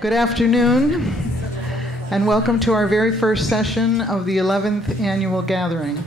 Good afternoon, and welcome to our very first session of the 11th annual gathering.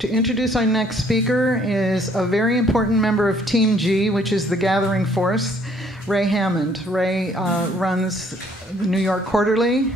To introduce our next speaker is a very important member of Team G, which is the gathering force, Ray Hammond. Ray uh, runs the New York Quarterly,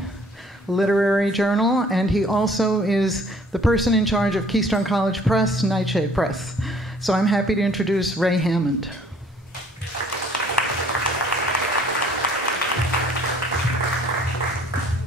literary journal, and he also is the person in charge of Keystone College Press, Nightshade Press. So I'm happy to introduce Ray Hammond.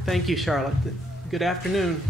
Thank you, Charlotte. Good afternoon.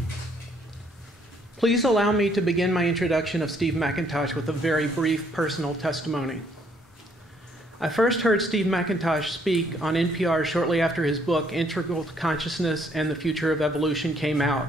Please allow me to begin my introduction of Steve McIntosh with a very brief personal testimony. I first heard Steve McIntosh speak on NPR shortly after his book, Integral Consciousness and the Future of Evolution, came out.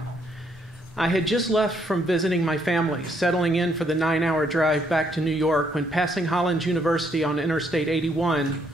I had just left from visiting my family, settling in for the nine hour drive back to New York, when passing Hollins University on Interstate 81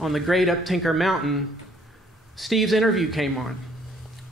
on the grade up Tinker Mountain, Steve's interview came on.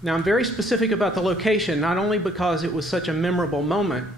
Now, I'm very specific about the location, not only because it was such a memorable moment,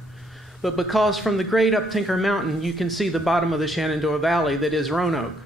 but because from the grade up Tinker Mountain, you can see the bottom of the Shenandoah Valley that is Roanoke,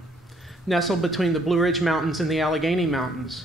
nestled between the Blue Ridge Mountains and the Allegheny Mountains.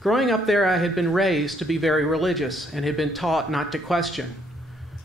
Growing up there, I had been raised to be very religious and had been taught not to question.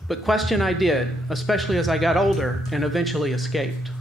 But question I did, especially as I got older and eventually escaped.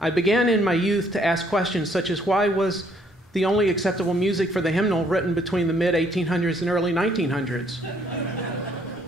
I began in my youth to ask questions such as why was the only acceptable music for the hymnal written between the mid 1800s and early 1900s?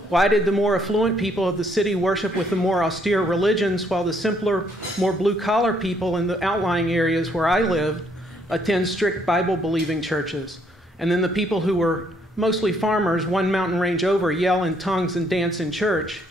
Why did the more affluent people of the city worship with the more austere religions while the simpler, more blue collar people in the outlying areas where I lived attend strict Bible believing churches? And then the people who were mostly farmers, one mountain range over, yell in tongues and dance in church.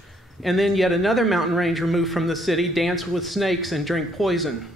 And then yet another mountain range removed from the city dance with snakes and drink poison.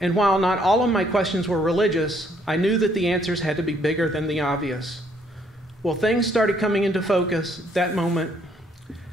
And while not all of my questions were religious, I knew that the answers had to be bigger than the obvious. Well, things started coming into focus that moment.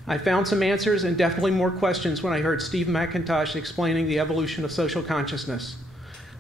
I found some answers and definitely more questions when I heard Steve McIntosh explaining the evolution of social consciousness.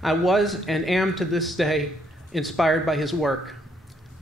I was and am to this day inspired by his work.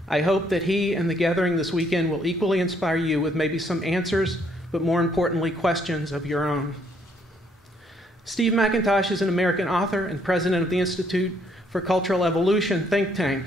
I hope that he and the gathering this weekend will equally inspire you with maybe some answers, but more importantly, questions of your own. Steve McIntosh is an American author and president of the Institute for Cultural Evolution think tank.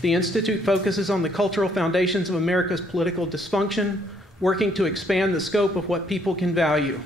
The Institute focuses on the cultural foundations of America's political dysfunction, working to expand the scope of what people can value.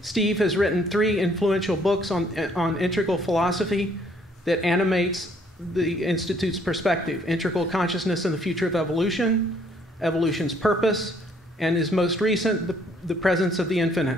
Steve has written three influential books on, on integral philosophy that animates the Institute's perspective Integral Consciousness and the Future of Evolution, Evolution's Purpose, and his most recent, The, the Presence of the Infinite.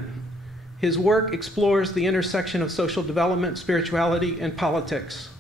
His work explores the intersection of social development, spirituality, and politics.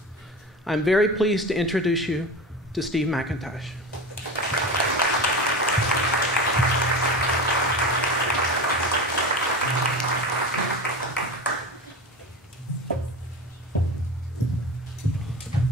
I'm very pleased to introduce you to Steve McIntosh.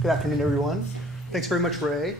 Good afternoon, everyone. Thanks very much, Ray,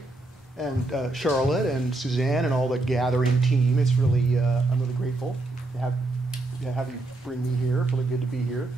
and uh, Charlotte, and Suzanne, and all the gathering team. It's really, uh, I'm really grateful to have, to have you bring me here. Really good to be here.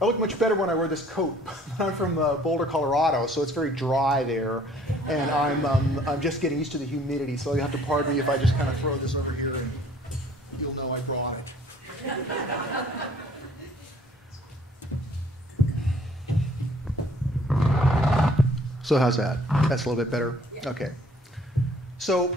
I look much better when I wear this coat. I'm from uh, Boulder, Colorado, so it's very dry there, and I'm, um, I'm just getting used to the humidity, so you have to pardon me if I just kind of throw this over here and you'll know I brought it. So how's that? That's a little bit better? Okay. So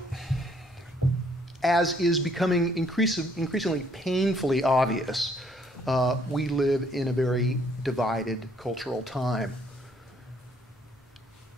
as is becoming increasingly painfully obvious, uh, we live in a very divided cultural time.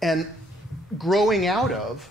And growing out of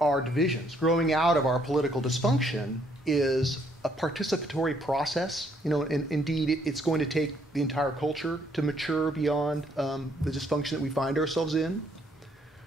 our divisions, growing out of our political dysfunction is a participatory process. You know, and indeed, it's going to take the entire culture to mature beyond um, the dysfunction that we find ourselves in.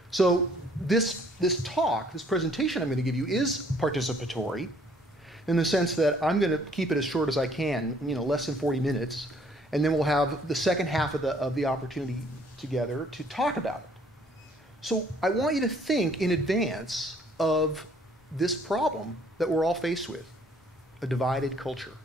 So this, this talk, this presentation I'm going to give you is participatory in the sense that I'm going to keep it as short as I can, you know, less than 40 minutes, and then we'll have the second half of the, of the opportunity together to talk about it. So I want you to think in advance of this problem that we're all faced with, a divided culture.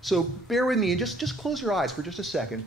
So bear with me and just, just close your eyes for just a second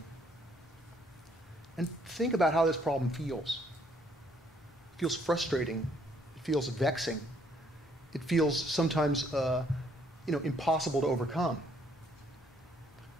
and think about how this problem feels. It feels frustrating. It feels vexing. It feels sometimes uh, you know, impossible to overcome.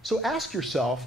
So ask yourself,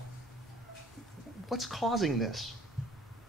what's causing this?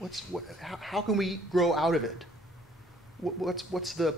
what's, what, how, how can we grow out of it? What, what's, what's the,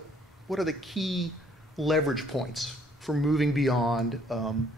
what are the key leverage points for moving beyond um,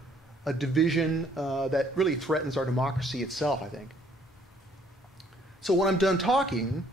a division uh, that really threatens our democracy itself, I think. So when I'm done talking,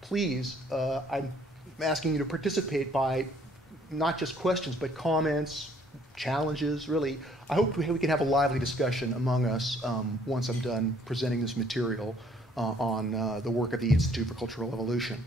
please, uh, I'm asking you to participate by not just questions, but comments, challenges, really. I hope we can have a lively discussion among us um, once I'm done presenting this material uh, on uh, the work of the Institute for Cultural Evolution.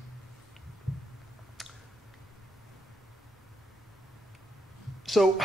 So,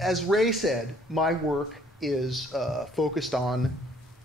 as Ray said, my work is uh, focused on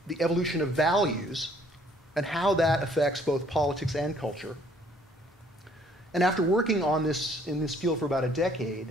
the evolution of values and how that affects both politics and culture. And after working on this in this field for about a decade,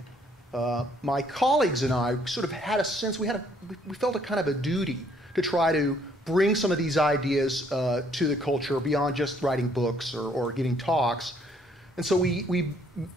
uh, my colleagues and I sort of had a sense we had a, we felt a kind of a duty to try to bring some of these ideas uh, to the culture beyond just writing books or, or giving talks. And so we, we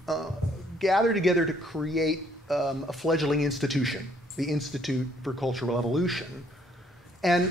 uh, gathered together to create um, a fledgling institution, the Institute for Cultural Evolution. And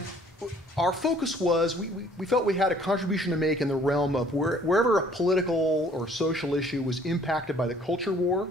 our focus was we, we, we, felt we had a contribution to make in the realm of where, wherever a political or social issue was impacted by the culture war,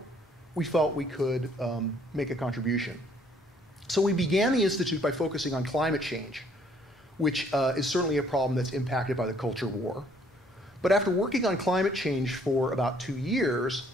we felt we could um, make a contribution. So we began the Institute by focusing on climate change, which uh, is certainly a problem that's impacted by the culture war. But after working on climate change for about two years,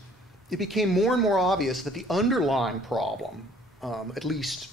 it became more and more obvious that the underlying problem, um, at least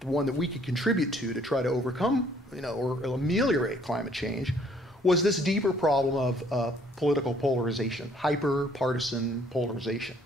the one that we could contribute to to try to overcome, you know, or ameliorate climate change, was this deeper problem of uh, political polarization, hyper partisan polarization.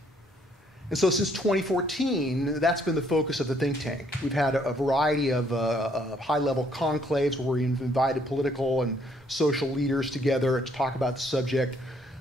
And so since 2014, that's been the focus of the think tank. We've had a, a variety of, uh, of high-level conclaves where we've invited political and social leaders together to talk about the subject.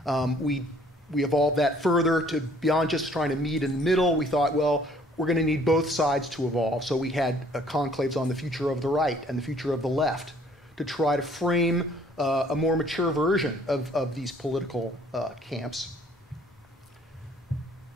Um, we we evolved that further to beyond just trying to meet in the middle. We thought, well, we're going to need both sides to evolve. So we had uh, conclaves on the future of the right and the future of the left to try to frame uh, a more mature version of, of these political uh, camps.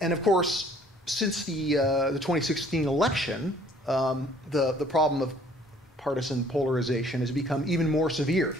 And of course, since the, uh, the 2016 election, um, the, the problem of partisan polarization has become even more severe.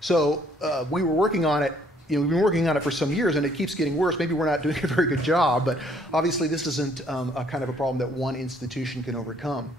So uh, we were working on it you know, we've been working on it for some years and it keeps getting worse. Maybe we're not doing a very good job, but obviously this isn't um, a kind of a problem that one institution can overcome.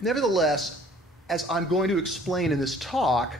Nevertheless, as I'm going to explain in this talk,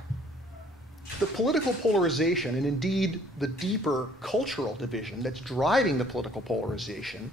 the political polarization and indeed the deeper cultural division that's driving the political polarization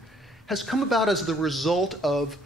has come about as the result of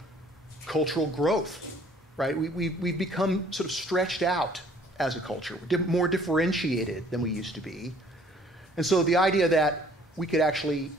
cultural growth, right? We, we, we've become sort of stretched out as a culture. We're more differentiated than we used to be. And so the idea that we could actually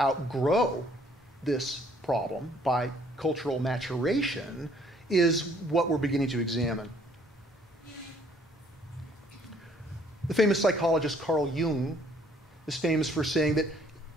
outgrow this problem by cultural maturation is what we're beginning to examine. The famous psychologist Carl Jung is famous for saying that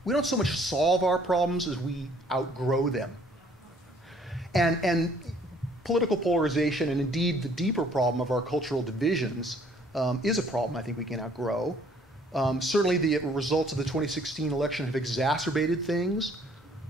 we don't so much solve our problems as we outgrow them. And, and political polarization and indeed the deeper problem of our cultural divisions um, is a problem I think we can outgrow. Um, certainly, the results of the 2016 election have exacerbated things,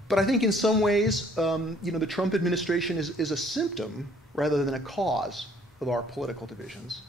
but I think in some ways, um, you know, the Trump administration is, is a symptom rather than a cause of our political divisions.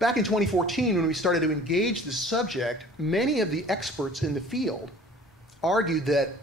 Back in 2014, when we started to engage this subject, many of the experts in the field argued that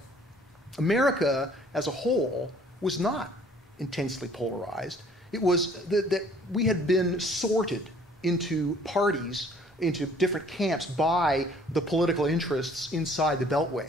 America as a whole was not intensely polarized. It was that, that we had been sorted into parties, into different camps by the political interests inside the Beltway.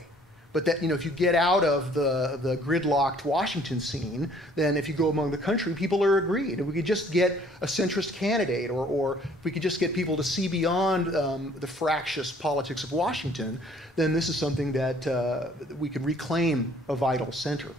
But that, you know, if you get out of the, the gridlocked Washington scene, then if you go among the country, people are agreed. And we could just get a centrist candidate, or, or if we could just get people to see beyond um, the fractious politics of Washington, then this is something that uh, we could reclaim a vital center.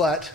But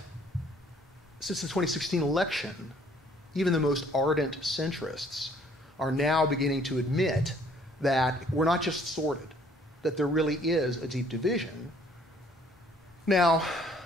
since the 2016 election, even the most ardent centrists are now beginning to admit that we're not just sorted, that there really is a deep division. Now,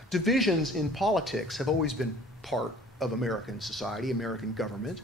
divisions in politics have always been part of American society, American government.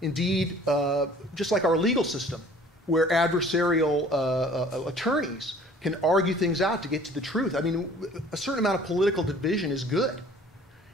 Indeed, uh, just like our legal system, where adversarial uh, uh, attorneys can argue things out to get to the truth. I mean, a certain amount of political division is good.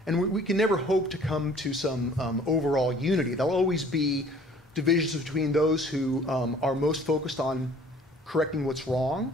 And we, we can never hope to come to some um, overall unity. There'll always be divisions between those who um, are most focused on correcting what's wrong,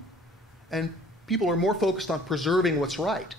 and people are more focused on preserving what's right.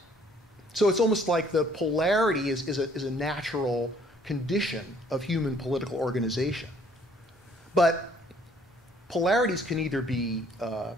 So it's almost like the polarity is, is, a, is a natural condition of human political organization. But polarities can either be uh,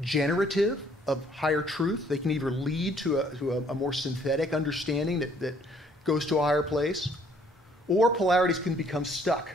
generative of higher truth, they can either lead to a, to a, a more synthetic understanding that, that goes to a higher place, or polarities can become stuck.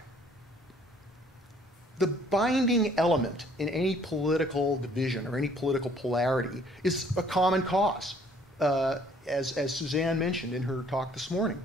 The binding element in any political division or any political polarity is a common cause, uh, as, as Suzanne mentioned in her talk this morning.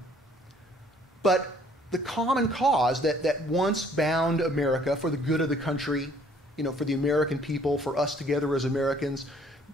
But the common cause that, that once bound America for the good of the country, you know, for the American people, for us together as Americans,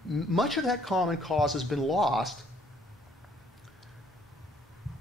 much of that common cause has been lost.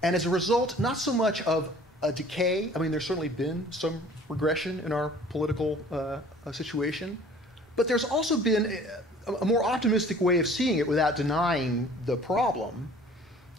And as a result, not so much of a decay, I mean, there's certainly been some regression in our political uh, uh situation, but there's also been a, a more optimistic way of seeing it without denying the problem,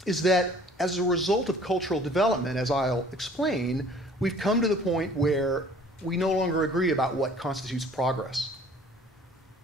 is that as a result of cultural development, as I'll explain, we've come to the point where we no longer agree about what constitutes progress.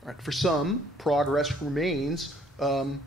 Right? For some, progress remains um,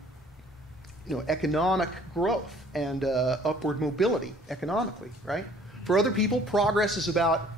you know, economic growth and uh, upward mobility economically, right? For other people, progress is about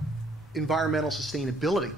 environmental sustainability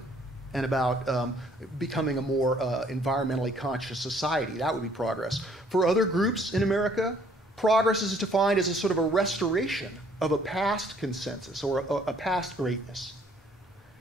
and about um, becoming a more uh, environmentally conscious society. That would be progress. For other groups in America, progress is defined as a sort of a restoration of a past consensus or a, a past greatness.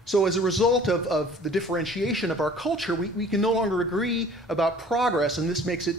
So as a result of, of the differentiation of our culture, we, we can no longer agree about progress, and this makes it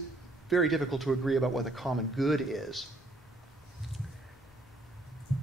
very difficult to agree about what the common good is.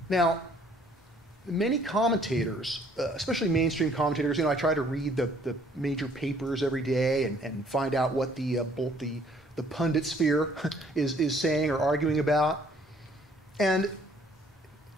Now, many commentators, uh, especially mainstream commentators, you know, I try to read the, the major papers every day and, and find out what the, uh, the, the pundit sphere is, is saying or arguing about. And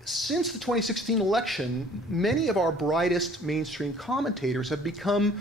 since the 2016 election, many of our brightest mainstream commentators have become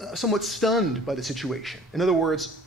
uh, somewhat stunned by the situation. In other words,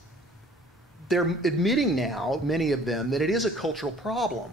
they're admitting now, many of them, that it is a cultural problem.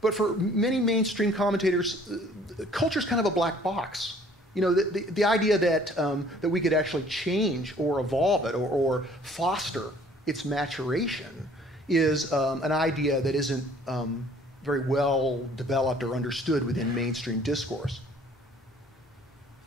But for many mainstream commentators, uh, culture is kind of a black box. You know, the, the, the idea that, um, that we could actually change or evolve it or, or foster its maturation is um, an idea that isn't um, very well developed or understood within mainstream discourse.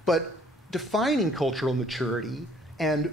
But defining cultural maturity and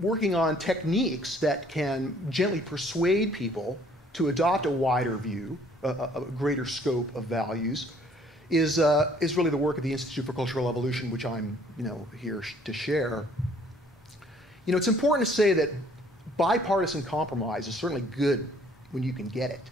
working on techniques that can gently persuade people to adopt a wider view, a, a greater scope of values, is, uh, is really the work of the Institute for Cultural Evolution, which I'm you know, here sh to share. You know, it's important to say that bipartisan compromise is certainly good when you can get it.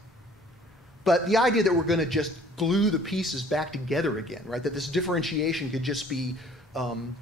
But the idea that we're going to just glue the pieces back together again, right? That this differentiation could just be um,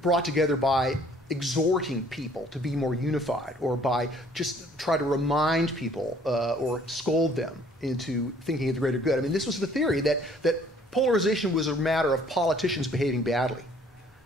brought together by exhorting people to be more unified or by just try to remind people uh, or scold them into thinking of the greater good. I mean, this was the theory that, that polarization was a matter of politicians behaving badly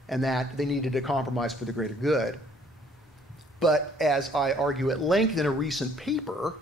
and that they needed to compromise for the greater good. But as I argue at length in a recent paper,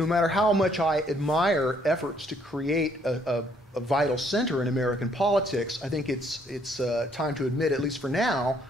no matter how much I admire efforts to create a, a, a vital center in American politics, I think it's, it's uh, time to admit, at least for now,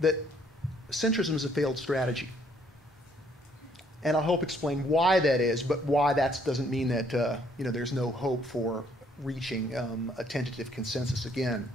that centrism is a failed strategy. And I'll help explain why that is, but why that doesn't mean that uh, you know, there's no hope for reaching um, a tentative consensus again.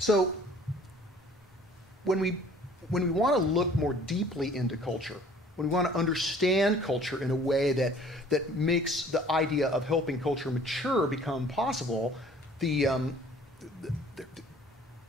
So when we, when we want to look more deeply into culture, when we want to understand culture in a way that, that makes the idea of helping culture mature become possible, the, um, the, the,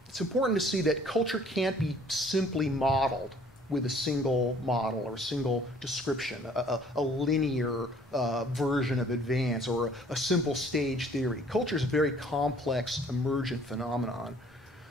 it's important to see that culture can't be simply modeled with a single model or a single description, a, a, a linear uh, version of advance or a, a simple stage theory. Culture is a very complex, emergent phenomenon.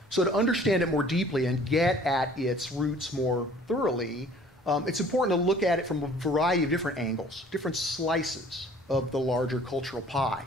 So to understand it more deeply and get at its roots more thoroughly, um, it's important to look at it from a variety of different angles, different slices of the larger cultural pie.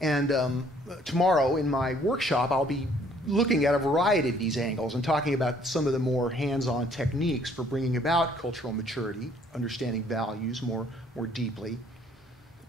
And um, tomorrow in my workshop, I'll be looking at a variety of these angles and talking about some of the more hands-on techniques for bringing about cultural maturity, understanding values more, more deeply.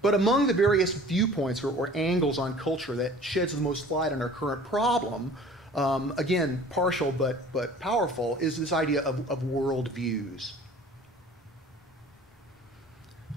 But among the various viewpoints or, or, angles on culture that sheds the most light on our current problem, um, again, partial but, but powerful, is this idea of, of worldviews.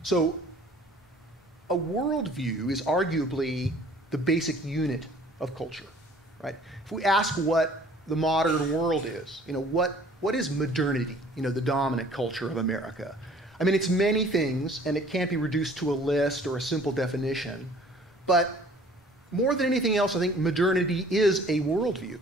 So, a worldview is arguably the basic unit of culture, right? If we ask what the modern world is, you know, what, what is modernity, you know, the dominant culture of America? I mean, it's many things, and it can't be reduced to a list or a simple definition. But more than anything else, I think modernity is a worldview,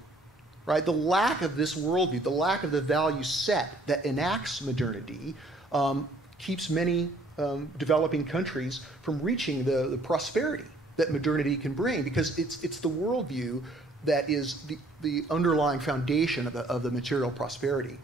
right? The lack of this worldview, the lack of the value set that enacts modernity, um, keeps many um, developing countries from reaching the, the prosperity that modernity can bring because it's, it's the worldview that is the, the underlying foundation of the, of the material prosperity.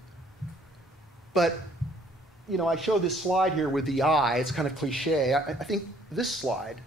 But you know, I show this slide here with the eye. It's kind of cliche. I, I think this slide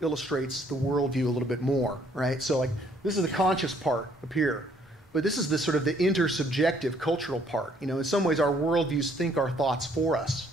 illustrates the worldview a little bit more, right? So, like, this is the conscious part up here, but this is the sort of the intersubjective cultural part. You know, in some ways, our worldviews think our thoughts for us.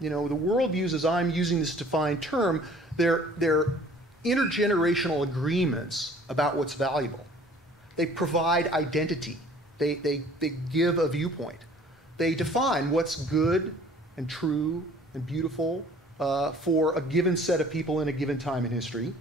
You know, the worldviews, as I'm using this defined term, they're, they're intergenerational agreements about what's valuable. They provide identity. They, they, they give a viewpoint they define what's good and true and beautiful uh, for a given set of people in a given time in history.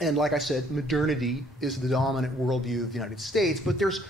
And like I said, modernity is the dominant worldview of the United States, but there's,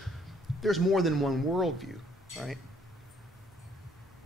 there's more than one worldview, right?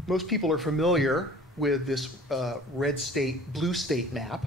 Most people are familiar with this uh, red state, blue state map.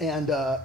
And uh,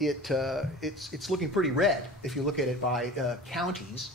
it, uh, it's, it's looking pretty red if you look at it by uh, counties.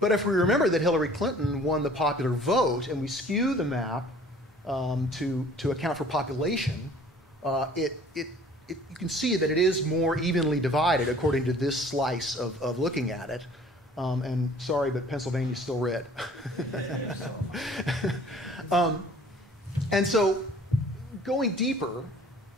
But if we remember that Hillary Clinton won the popular vote and we skew the map um, to, to account for population, uh, it, it, it, you can see that it is more evenly divided according to this slice of, of looking at it. Um, and sorry, but Pennsylvania's still red. um, and so going deeper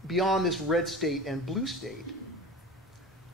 beyond this red state and blue state,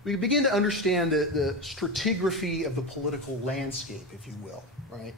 we begin to understand the, the stratigraphy of the political landscape, if you will, right?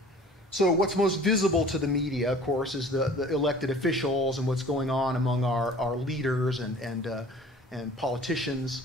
So what's most visible to the media, of course, is the, the elected officials and what's going on among our, our leaders and, and, uh, and politicians.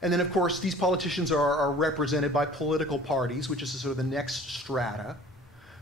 And then, of course, these politicians are, are represented by political parties, which is sort of the next strata.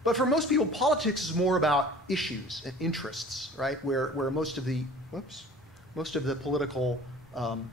But for most people, politics is more about issues and interests, right? Where, where most of the, whoops, most of the political um,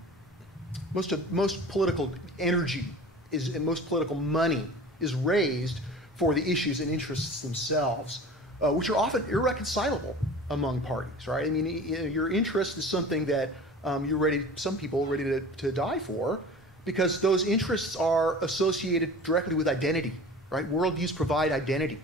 most of most political energy is and most political money is raised for the issues and interests themselves, uh, which are often irreconcilable among parties, right? I mean, your interest is something that um, you're ready, some people are ready to, to die for, because those interests are associated directly with identity, right? Worldviews provide identity.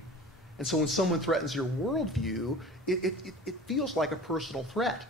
And so when someone threatens your worldview, it, it, it feels like a personal threat.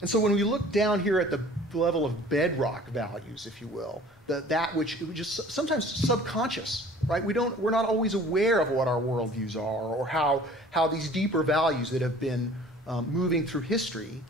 And so when we look down here at the level of bedrock values, if you will, the, that which is just sometimes subconscious, right? We don't, we're not always aware of what our worldviews are or how, how these deeper values that have been um, moving through history,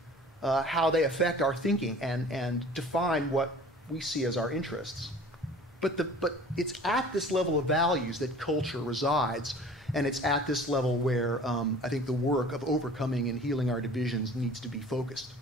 uh, how they affect our thinking and, and define what we see as our interests. But, the, but it's at this level of values that culture resides, and it's at this level where um, I think the work of overcoming and healing our divisions needs to be focused.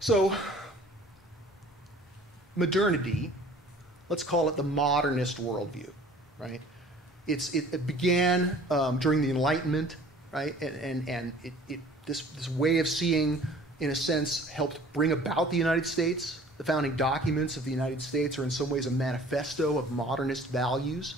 So, modernity, let's call it the modernist worldview, right? It's, it, it began um, during the Enlightenment, right? And, and, and it, it, this, this way of seeing, in a sense, helped bring about the United States. The founding documents of the United States are in some ways a manifesto of modernist values.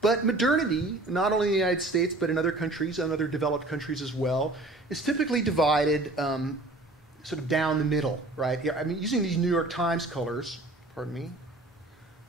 But modernity, not only in the United States, but in other countries and other developed countries as well, is typically divided um, sort of down the middle, right? I mean, using these New York Times colors, pardon me,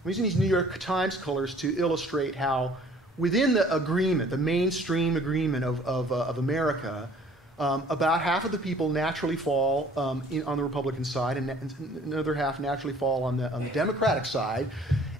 I'm using these New York Times colors to illustrate how within the agreement, the mainstream agreement of, of, uh, of America, um, about half of the people naturally fall um, in, on the Republican side, and, and another half naturally fall on the, on the Democratic side.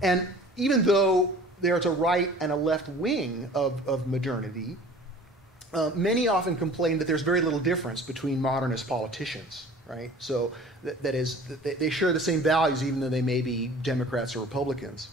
And even though there's a right and a left wing of, of modernity, uh, many often complain that there's very little difference between modernist politicians, right? So that, that is, they, they share the same values even though they may be Democrats or Republicans.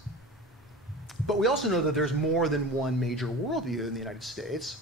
But we also know that there's more than one major worldview in the United States.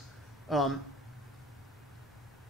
Um,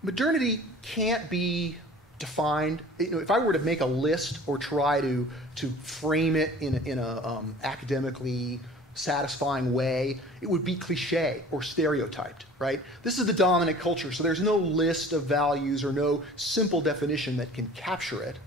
modernity can't be defined. You know, if I were to make a list or try to to frame it in in a um, academically satisfying way, it would be cliche or stereotyped, right? This is the dominant culture, so there's no list of values or no simple definition that can capture it.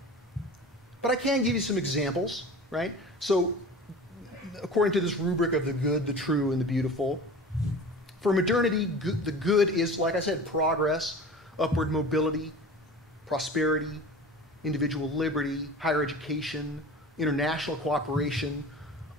But I can give you some examples, right? So, according to this rubric of the good, the true, and the beautiful, for modernity, good, the good is, like I said, progress, upward mobility, prosperity, individual liberty, higher education, international cooperation.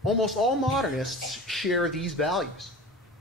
Almost all modernists share these values,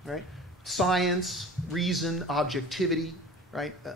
right? Science, reason, objectivity, right? Uh,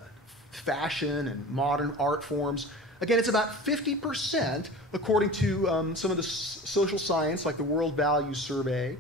fashion and modern art forms. Again, it's about 50%, according to um, some of the social science, like the World Values Survey.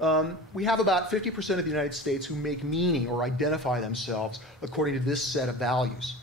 Um, we have about 50% of the United States who make meaning or identify themselves according to this set of values.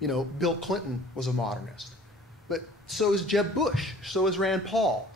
You know, Bill Clinton was a modernist, but so is Jeb Bush, so is Rand Paul.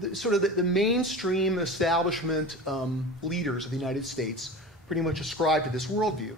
The, sort of the, the mainstream establishment um, leaders of the United States pretty much ascribe to this worldview.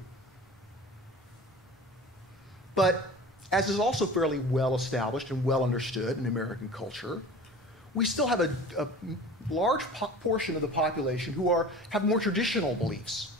But as is also fairly well established and well understood in American culture, we still have a, a large po- portion of the population who are, have more traditional beliefs.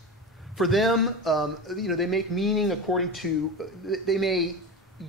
For them, um, you know, they make meaning according to, uh, they may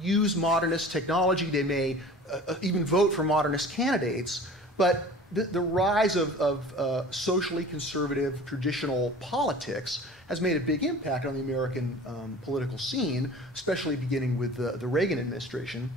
use modernist technology, they may uh, uh, even vote for modernist candidates, but the, the rise of, of uh, socially conservative traditional politics has made a big impact on the American um, political scene, especially beginning with the, the Reagan administration.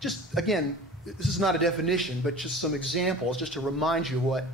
Just again, this is not a definition, but just some examples, just to remind you what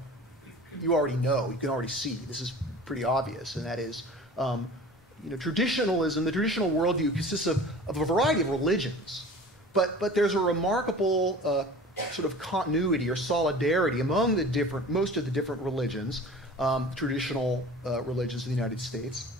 you already know, you can already see. This is pretty obvious, and that is, um, you know, traditionalism, the traditional worldview consists of, of a variety of religions, but, but there's a remarkable uh, sort of continuity or solidarity among the different, most of the different religions, um, traditional uh, religions in the United States.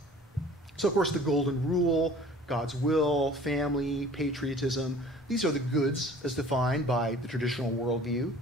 So, of course, the Golden Rule, God's will, family, patriotism, these are the goods as defined by the traditional worldview.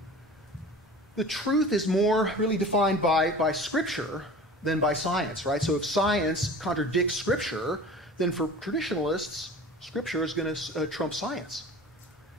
The truth is more really defined by, by Scripture than by science, right? So if science contradicts Scripture, then for traditionalists, Scripture is going to uh, trump science.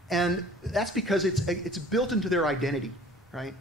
And that's because it's, it's built into their identity, right?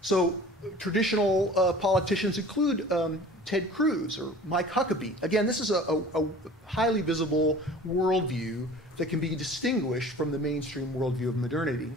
So traditional uh, politicians include um, Ted Cruz or Mike Huckabee. Again, this is a, a, a, highly visible worldview that can be distinguished from the mainstream worldview of modernity.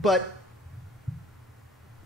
But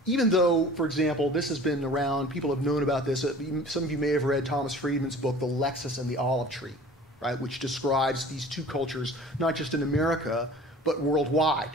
even though, for example, this has been around, people have known about this. Uh, some of you may have read Thomas Friedman's book, The Lexus and the Olive Tree, right, which describes these two cultures, not just in America, but worldwide,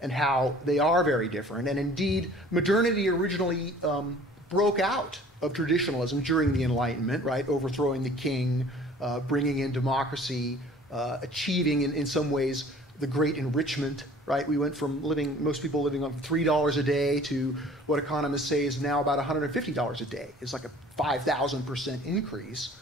and how they are very different. And indeed, modernity originally um, broke out of traditionalism during the Enlightenment, right, overthrowing the king, uh, bringing in democracy, uh, achieving, in, in some ways, the great enrichment right? We went from living, most people living on $3 a day to what economists say is now about $150 a day. It's like a 5,000% increase.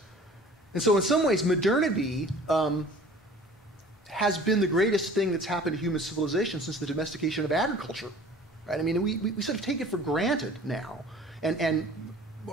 And so, in some ways, modernity um, has been the greatest thing that's happened to human civilization since the domestication of agriculture, right? I mean, we, we, we sort of take it for granted now and, and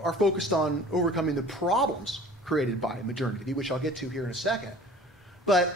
are focused on overcoming the problems created by modernity, which I'll get to here in a second. But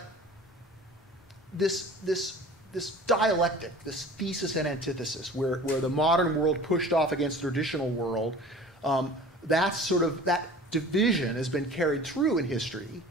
this, this this dialectic, this thesis and antithesis, where, where the modern world pushed off against the traditional world, um, that's sort of that division has been carried through in history.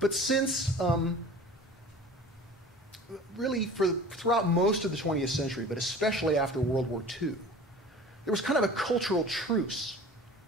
But since um, really for throughout most of the 20th century, but especially after World War II, there was kind of a cultural truce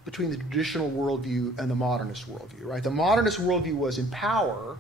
between the traditional worldview and the modernist worldview, right? The modernist worldview was in power,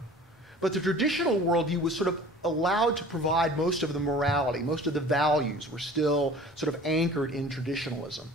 but the traditional worldview was sort of allowed to provide most of the morality, most of the values were still sort of anchored in traditionalism.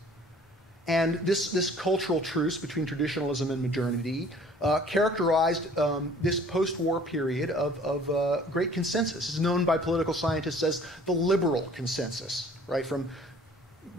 And this, this cultural truce between traditionalism and modernity uh, characterized um, this post war period of, of uh, great consensus. It's known by political scientists as the liberal consensus, right, from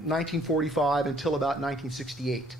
1945 until about 1968.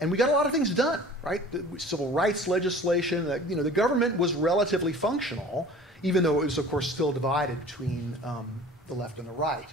And we got a lot of things done, right? The civil rights legislation, the, you know, the government was relatively functional, even though it was, of course, still divided between um, the left and the right.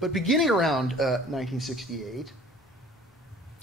But beginning around uh, 1968,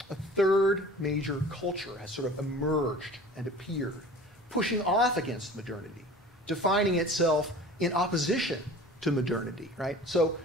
a third major culture has sort of emerged and appeared, pushing off against modernity, defining itself in opposition to modernity, right? So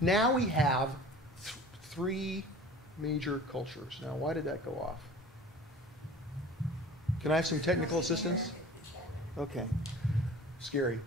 now we have th- three major cultures. Now, why did that go off? Can I have some technical assistance? Okay. Scary.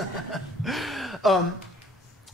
um,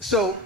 so,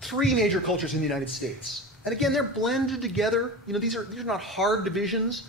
three major cultures in the United States. And again, they're blended together. You know, these are, these are not hard divisions.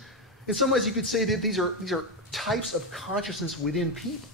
In some ways, you could say that these are, these are types of consciousness within people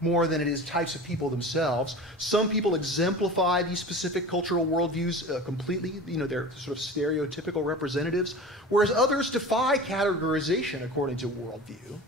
more than it is types of people themselves. Some people exemplify these specific cultural worldviews uh, completely. You know, they're sort of stereotypical representatives, whereas others defy categorization according to worldview.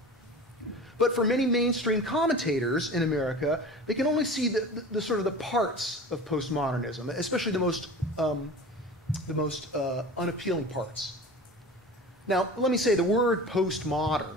But for many mainstream commentators in America, they can only see the, the, the sort of the parts of postmodernism, especially the most, um, the most uh, unappealing parts. Now, let me say the word postmodern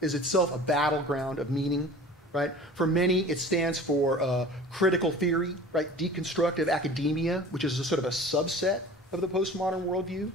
is itself a battleground of meaning right? For many, it stands for uh, critical theory, right? Deconstructive academia, which is a sort of a subset of the postmodern worldview.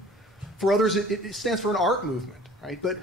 For others, it, it stands for an art movement, right? But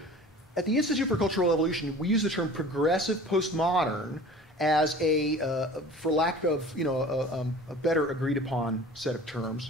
at the Institute for Cultural Evolution, we use the term progressive postmodern as a, uh, for lack of you know, a, um, a better agreed upon set of terms,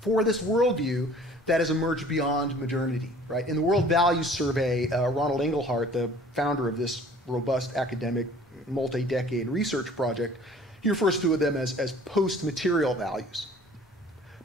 for this worldview that has emerged beyond modernity, right? In the World Values Survey, uh, Ronald Inglehart, the founder of this robust academic multi-decade research project, he refers to them as, as post-material values.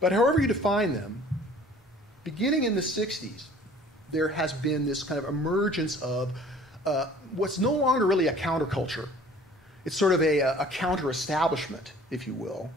But however you define them, beginning in the 60s, there has been this kind of emergence of uh, what's no longer really a counterculture. It's sort of a, a counter-establishment, if you will.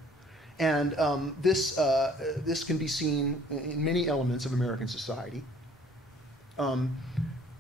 And um, this, uh, this can be seen in many elements of American society. Um,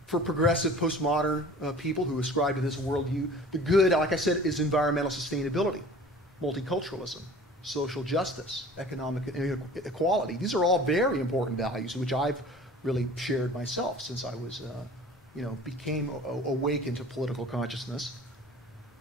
for progressive postmodern uh, people who ascribe to this worldview, the good, like I said, is environmental sustainability, multiculturalism, social justice, economic equality. These are all very important values, which I've really shared myself since I was, uh, you know, became awakened to political consciousness.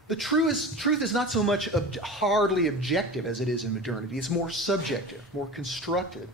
The truth is, truth is not so much ob- hardly objective as it is in modernity. It's more subjective, more constructed,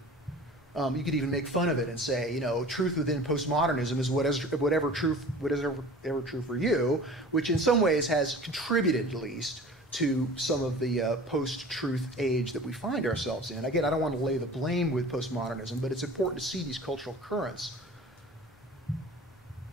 um, you could even make fun of it and say, you know, truth within postmodernism is whatever, whatever truth, whatever ever true for you, which in some ways has contributed at least to some of the uh, post-truth age that we find ourselves in. Again, I don't want to lay the blame with postmodernism, but it's important to see these cultural currents.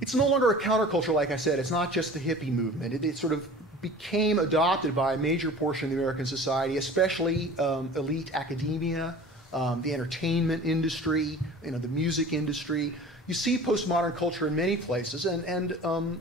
It's no longer a counterculture, like I said. It's not just the hippie movement. It, it sort of became adopted by a major portion of the American society, especially um, elite academia, um, the entertainment industry, you know, the music industry. You see postmodern culture in many places, and, and um,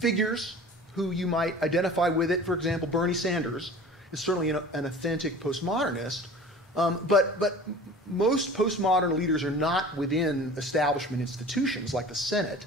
figures who you might identify with it. For example, Bernie Sanders is certainly an, an authentic postmodernist, um, but, but most postmodern leaders are not within establishment institutions like the Senate.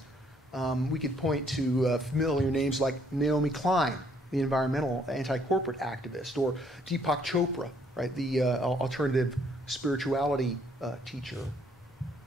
Um, we could point to uh, familiar names like Naomi Klein, the environmental anti-corporate activist, or Deepak Chopra, right? The uh, alternative spirituality uh, teacher.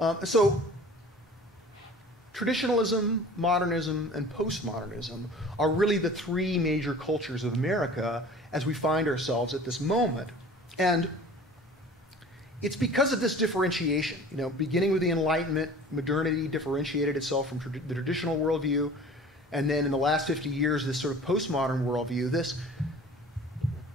Um, so, traditionalism, modernism, and postmodernism are really the three major cultures of America as we find ourselves at this moment. And it's because of this differentiation. You know, beginning with the Enlightenment, modernity differentiated itself from the traditional worldview, and then in the last 50 years, this sort of postmodern worldview. This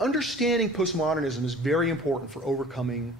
understanding postmodernism is very important for overcoming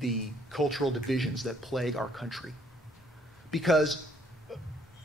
the cultural divisions that plague our country. Because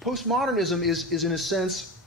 postmodernism is, is in a sense,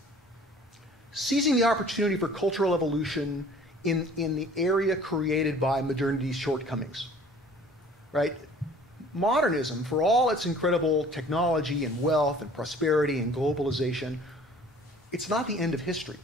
seizing the opportunity for cultural evolution in, in the area created by modernity's shortcomings. Right? Modernism, for all its incredible technology and wealth and prosperity and globalization, it's not the end of history.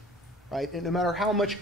Right? And no matter how much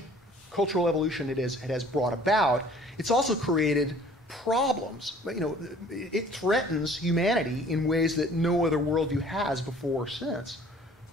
cultural evolution it, is, it has brought about, it's also created problems. You know, it threatens humanity in ways that no other worldview has before or since.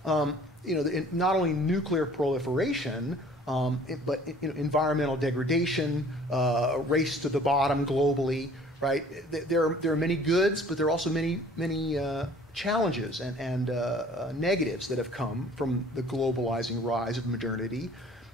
Um, you know, not only nuclear proliferation, um, but you know, environmental degradation, uh, race to the bottom globally, right? There are, there are many goods, but there are also many, many uh, challenges and, and uh, uh negatives that have come from the globalizing rise of modernity.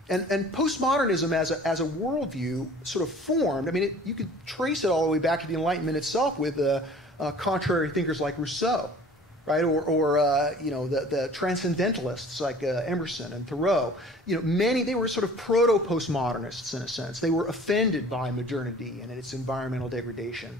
And, and postmodernism as a, as a worldview sort of formed, I mean, it, you could trace it all the way back to the Enlightenment itself with uh, uh, contrary thinkers like Rousseau, right? Or, or uh, you know, the, the transcendentalists like uh, Emerson and Thoreau. You know, many, they were sort of proto-postmodernists in a sense. They were offended by modernity and its environmental degradation.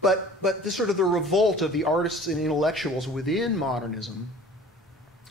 But, but the sort of the revolt of the artists and intellectuals within modernism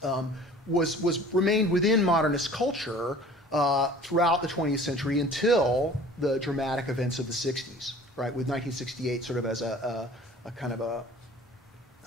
um, was, was remained within modernist culture uh, throughout the 20th century until the dramatic events of the 60s, right? With 1968 sort of as a, a, a kind of a,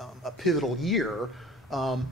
um, a pivotal year. Um,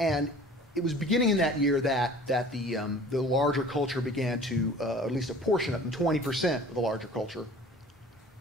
and it was beginning in that year that, that the, um, the larger culture began to, uh, at least a portion of them, 20% of the larger culture,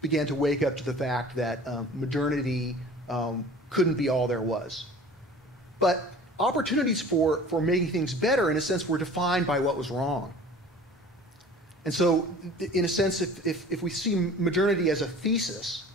began to wake up to the fact that um, modernity um, couldn't be all there was. But opportunities for, for making things better, in a sense, were defined by what was wrong. And so, in a sense, if, if, if we see modernity as a thesis,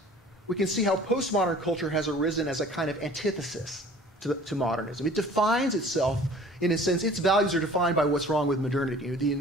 we can see how postmodern culture has arisen as a kind of antithesis to, to modernism. It defines itself, in a sense, its values are defined by what's wrong with modernity. You know, the,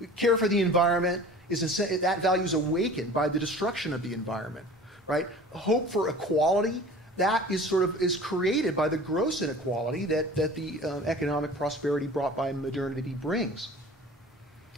the, care for the environment is that value is awakened by the destruction of the environment, right? Hope for equality that is sort of is created by the gross inequality that, that the uh, economic prosperity brought by modernity brings.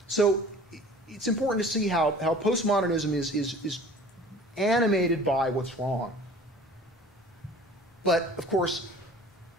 So it's important to see how, how postmodernism is, is, is animated by what's wrong. But of course,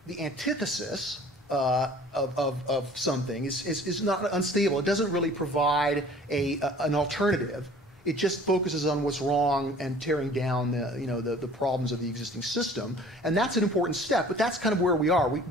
the antithesis uh, of, of, of something is, is, is not unstable. It doesn't really provide a, a, an alternative it just focuses on what's wrong and tearing down the, you know, the, the problems of the existing system. And that's an important step, but that's kind of where we are. We,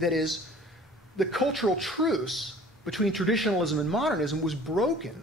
that is, the cultural truce between traditionalism and modernism was broken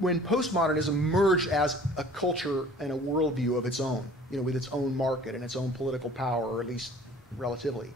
when postmodernism merged as a culture and a worldview of its own, you know, with its own market and its own political power, or at least relatively.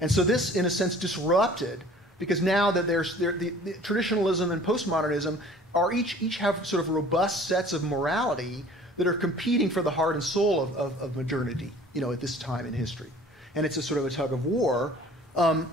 And so this, in a sense, disrupted because now that there's there, the, the, traditionalism and postmodernism are each each have sort of robust sets of morality that are competing for the heart and soul of, of, of modernity, you know, at this time in history. And it's a sort of a tug of war. Um,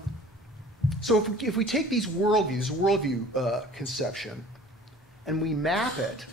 so if we, if we take these worldviews, worldview uh, conception, and we map it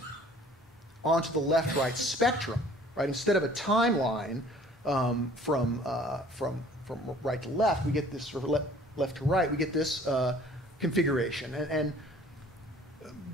onto the left-right spectrum, right? Instead of a timeline um, from, uh, from, from right to left, we get this sort of le left to right, we get this uh, configuration. And, and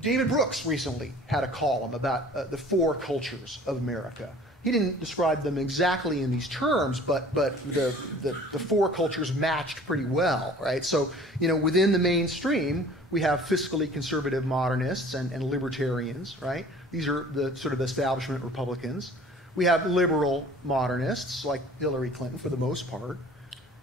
David Brooks recently had a column about uh, the four cultures of America. He didn't describe them exactly in these terms, but, but the, the, the, four cultures matched pretty well, right? So, you know, within the mainstream, we have fiscally conservative modernists and, and libertarians, right? These are the sort of establishment Republicans. We have liberal modernists, like Hillary Clinton for the most part.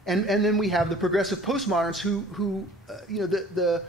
And, and then we have the progressive postmoderns who, who uh, you know, the, the,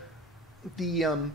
the, um,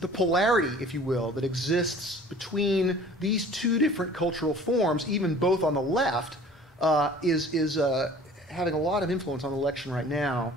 the polarity, if you will, that exists between these two different cultural forms, even both on the left, uh, is, is uh, having a lot of influence on the election right now.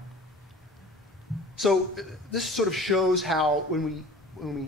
So uh, this sort of shows how when we, when we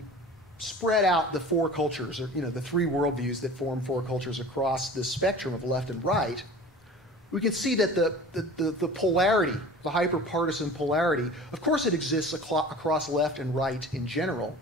spread out the four cultures, or you know, the three worldviews that form four cultures across the spectrum of left and right, we can see that the, the, the, the polarity, the hyper-partisan polarity, of course it exists across left and right in general,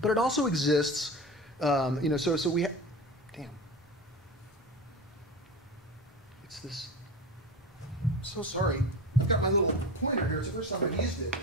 but it also exists, um, you know, so, so we, damn. It's this, I'm so sorry. I've got my little pointer here. It's the first time I've used it.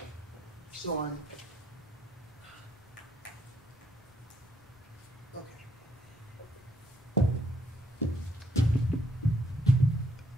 So I'm,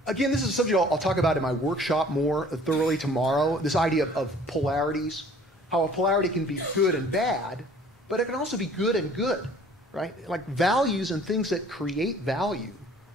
again, this is a subject I'll, I'll, talk about in my workshop more thoroughly tomorrow. This idea of, of, polarities, how a polarity can be good and bad, but it can also be good and good, right? Like values and things that create value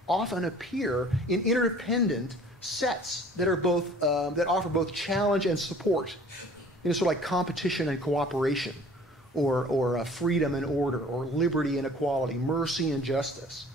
often appear in interdependent sets that are both um, that offer both challenge and support. You know, sort of like competition and cooperation, or or uh, freedom and order, or liberty and equality, mercy and justice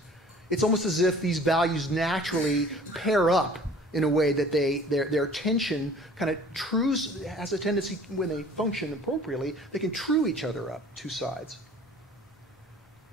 it's almost as if these values naturally pair up in a way that they their, their tension kind of trues has a tendency when they function appropriately they can true each other up two sides.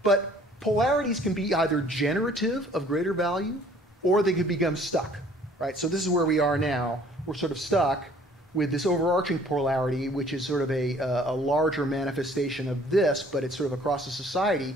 But polarities can be either generative of greater value or they can become stuck right? So this is where we are now. We're sort of stuck with this overarching polarity, which is sort of a, a larger manifestation of this, but it's sort of across the society.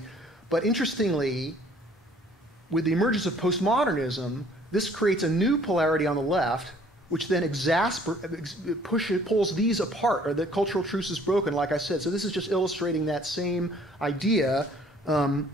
But interestingly, with the emergence of postmodernism, this creates a new polarity on the left, which then exasper- pushes, pulls these apart, or the cultural truce is broken, like I said. So this is just illustrating that same idea. Um,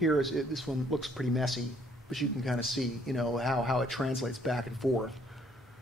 here is it, this one looks pretty messy, but you can kind of see, you know, how, how it translates back and forth.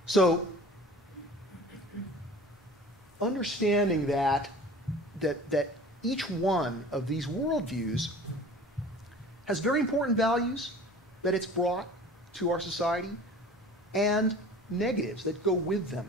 So understanding that, that, that each one of these worldviews has very important values that it's brought to our society and negatives that go with them.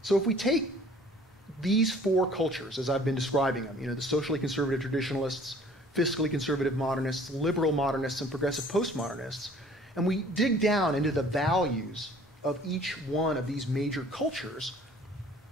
So if we take these four cultures, as I've been describing them, you know, the socially conservative traditionalists, fiscally conservative modernists, liberal modernists, and progressive postmodernists, and we dig down into the values of each one of these major cultures,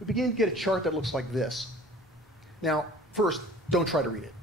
we begin to get a chart that looks like this. Now, first, don't try to read it.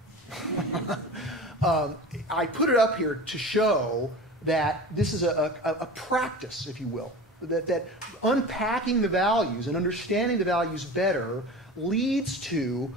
um, I put it up here to show that this is a, a, a practice, if you will, that, that unpacking the values and understanding the values better leads to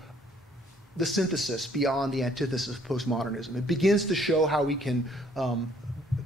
the synthesis beyond the antithesis of postmodernism. It begins to show how we can um,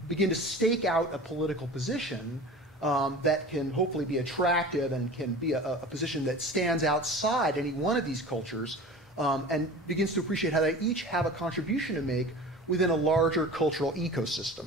begin to stake out a political position um, that can hopefully be attractive and can be a, a, position that stands outside any one of these cultures um, and begins to appreciate how they each have a contribution to make within a larger cultural ecosystem.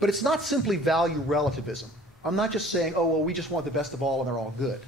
But it's not simply value relativism. I'm not just saying, oh, well, we just want the best of all and they're all good.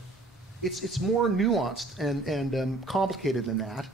It's, it's more nuanced and, and um, complicated than that.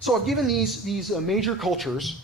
So I've given these, these uh, major cultures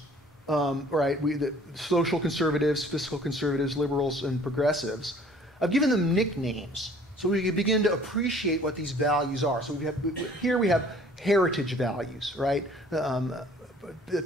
um, right, we, the social conservatives, fiscal conservatives, liberals, and progressives. I've given them nicknames so we can begin to appreciate what these values are. So we have, here we have heritage values, right? Um,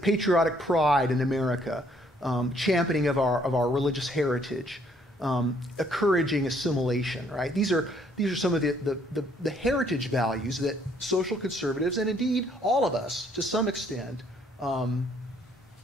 patriotic pride in America, um, championing of our, of our religious heritage, um, encouraging assimilation, right? These are, these are some of the, the, the, the, heritage values that social conservatives, and indeed all of us to some extent, um,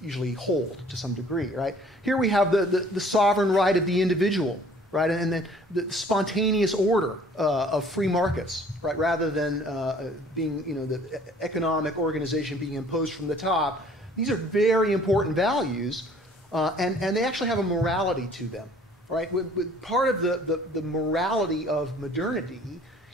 usually hold to some degree, right? Here we have the, the, the sovereign right of the individual, right? And, then the spontaneous order uh, of free markets, right? Rather than uh, being, you know, the economic organization being imposed from the top. These are very important values, uh, and, and they actually have a morality to them, right? With, with part of the, the, the morality of modernity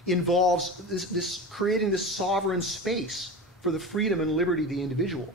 involves this, this creating this sovereign space for the freedom and liberty of the individual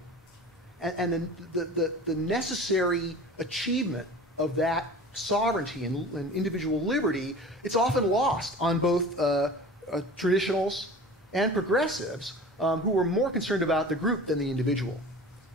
and, and the, the, the, necessary achievement of that sovereignty and, and, individual liberty, it's often lost on both uh, uh, traditionals and progressives um, who are more concerned about the group than the individual.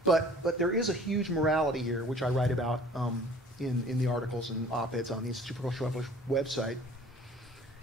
But, but there is a huge morality here, which I write about um, in, in the articles and op-eds on the Institute for Cultural website.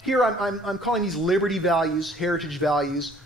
Here I'm, I'm, I'm calling these liberty values, heritage values,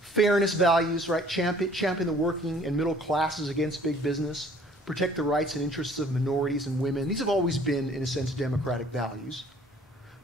fairness values, right? Champion, champion the working and middle classes against big business, protect the rights and interests of minorities and women. These have always been, in a sense, democratic values.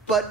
But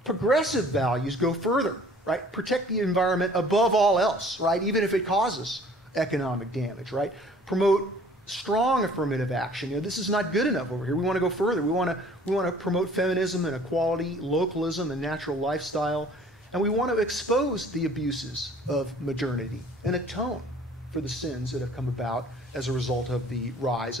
progressive values go further, right? Protect the environment above all else, right? Even if it causes economic damage, right? Promote strong affirmative action. You know, this is not good enough over here. We want to go further. We want to we want to promote feminism and equality, localism and natural lifestyle, and we want to expose the abuses of modernity and atone for the sins that have come about as a result of the rise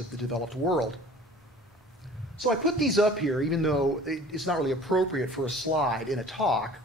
of the developed world. So I put these up here, even though it's not really appropriate for a slide in a talk,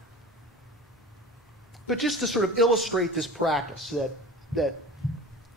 but just to sort of illustrate this practice that, that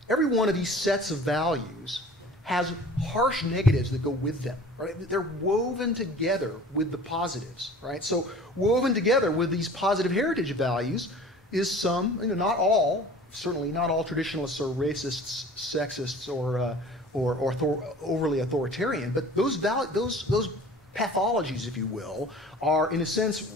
every one of these sets of values has harsh negatives that go with them. Right? They're woven together with the positives, right? So woven together with these positive heritage values is some, you know, not all, certainly not all traditionalists are racists, sexists, or uh, or, or author- overly authoritarian, but those those those pathologies, if you will, are in a sense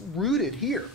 rooted here,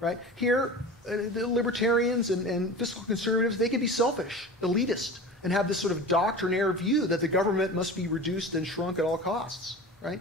right? Here, uh, the libertarians and, and fiscal conservatives they can be selfish, elitist, and have this sort of doctrinaire view that the government must be reduced and shrunk at all costs, right?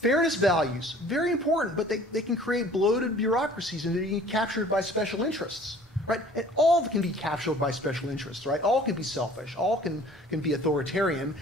Fairness values, very important, but they, they can create bloated bureaucracies and they can be captured by special interests, right? And all can be captured by special interests, right? All can be selfish, all can, can be authoritarian,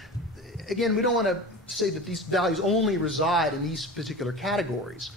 again, we don't want to say that these values only reside in these particular categories,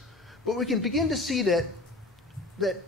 but we can begin to see that, that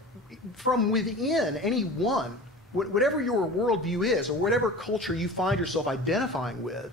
from within any one, whatever your worldview is, or whatever culture you find yourself identifying with,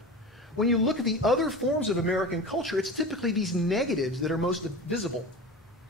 when you look at the other forms of American culture, it's typically these negatives that are most visible.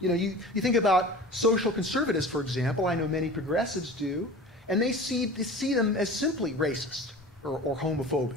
You know, you, you think about social conservatives, for example, I know many progressives do, and they see, they see them as simply racist or, or homophobic.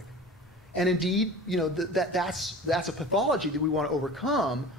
And indeed, you know, th- that, that's, that's a pathology that we want to overcome.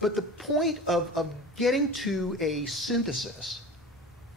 But the point of, of getting to a synthesis,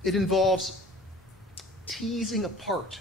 it involves teasing apart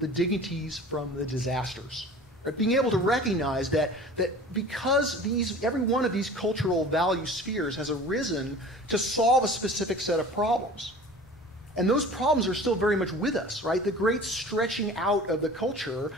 the dignities from the disasters. Right? Being able to recognize that, that because these, every one of these cultural value spheres has arisen to solve a specific set of problems. And those problems are still very much with us, right? The great stretching out of the culture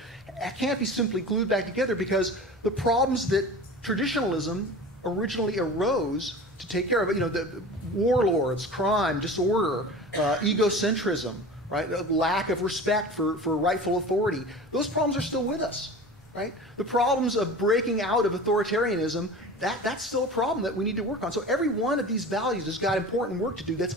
can't be simply glued back together because the problems that traditionalism originally arose to take care of, you know, the warlords, crime, disorder, uh, egocentrism, right? Lack of respect for, for rightful authority. Those problems are still with us, right? The problems of breaking out of authoritarianism, that, that's still a problem that we need to work on. So every one of these values has got important work to do that's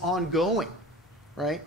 ongoing right?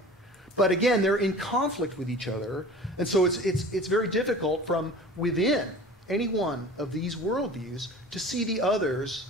But again, they're in conflict with each other, and so it's, it's, it's very difficult from within any one of these worldviews to see the others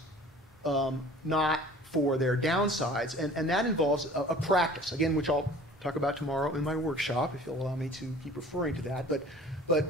um, not for their downsides, and, and that involves a, a, practice, again, which I'll talk about tomorrow in my workshop, if you'll allow me to keep referring to that. But, but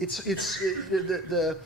it's, it's it, the, the,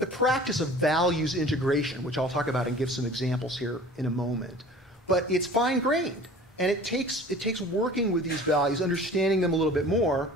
the practice of values integration, which I'll talk about and give some examples here in a moment, but it's fine grained. And it takes, it takes working with these values, understanding them a little bit more,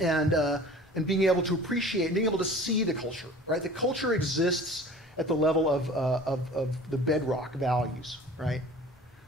and, uh, and being able to appreciate, and being able to see the culture, right? The culture exists at the level of, uh, of, of the bedrock values, right?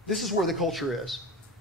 This is where the culture is.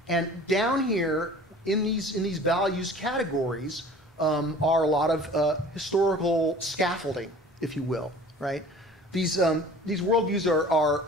And down here, in these, in these values categories, um, are a lot of uh, historical scaffolding, if you will, right? These, um, these worldviews are, are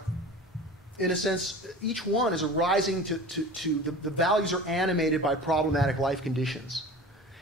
in a sense, each one is arising to, to, to the, the values are animated by problematic life conditions.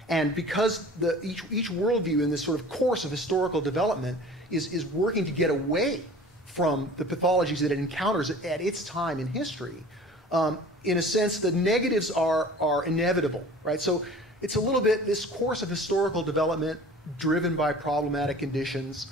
And because the, each, each worldview in this sort of course of historical development is, is working to get away from the pathologies that it encounters at its time in history, um, in a sense, the negatives are, are inevitable, right? So it's a little bit this course of historical development driven by problematic conditions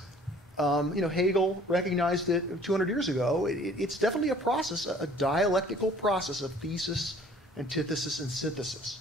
um, you know, Hegel recognized it 200 years ago. It, it's definitely a process, a, a dialectical process of thesis, antithesis, and synthesis.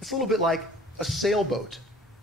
It's a little bit like a sailboat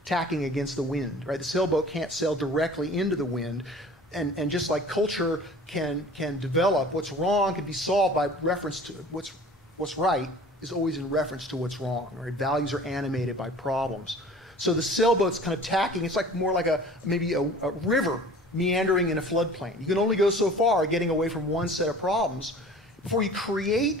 tacking against the wind, right? The sailboat can't sail directly into the wind. And, and just like culture can, can develop, what's wrong can be solved by reference to what's, what's right is always in reference to what's wrong, right? Values are animated by problems. So the sailboat's kind of tacking. It's like more like a maybe a, a river meandering in a floodplain. You can only go so far getting away from one set of problems before you create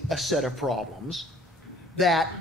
a set of problems that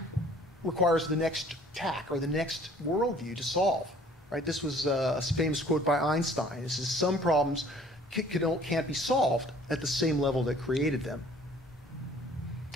requires the next tack or the next worldview to solve. Right? This was uh, a famous quote by Einstein. This is some problems can't be solved at the same level that created them.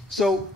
So,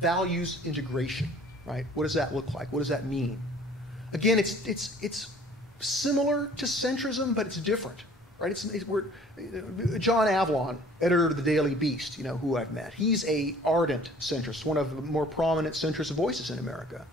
values integration, right? What does that look like? What does that mean? Again, it's, it's, it's similar to centrism, but it's different, right? It's, it's we're, John Avlon, editor of the Daily Beast, you know, who I've met. He's a ardent centrist, one of the more prominent centrist voices in America.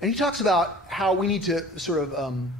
And he talks about how we need to sort of um,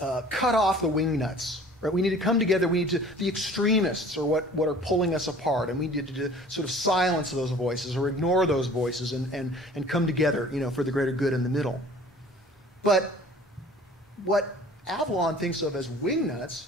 uh, cut off the wingnuts, right? We need to come together. We need to, the extremists are what, what are pulling us apart, and we need to, to sort of silence those voices or ignore those voices and, and, and come together, you know, for the greater good in the middle. But what Avlon thinks of as wingnuts,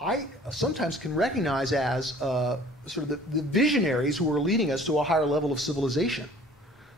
I sometimes can recognize as uh, sort of the, the, visionaries who are leading us to a higher level of civilization.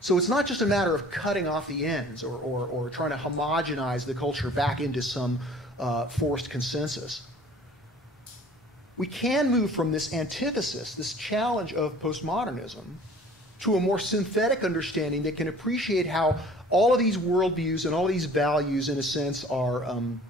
So it's not just a matter of cutting off the ends or, or, or trying to homogenize the culture back into some uh, forced consensus. We can move from this antithesis, this challenge of postmodernism, to a more synthetic understanding that can appreciate how all of these worldviews and all these values, in a sense, are um,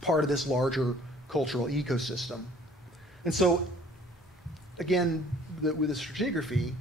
part of this larger cultural ecosystem. And so, again, the, with the stratigraphy,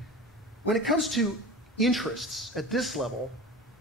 when it comes to interests at this level,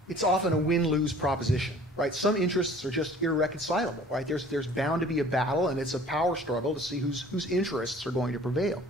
it's often a win-lose proposition, right? Some interests are just irreconcilable, right? There's, there's bound to be a battle, and it's a power struggle to see whose, whose interests are going to prevail.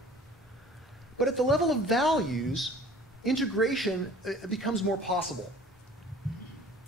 But at the level of values, integration uh, becomes more possible.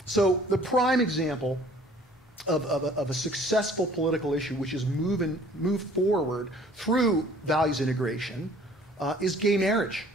So the prime example of, of, a, of a successful political issue which is moving moved forward through values integration uh, is gay marriage,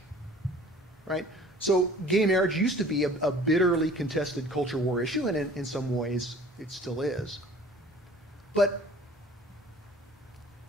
right? So gay marriage used to be a, a bitterly contested culture war issue, and in, in some ways it still is. But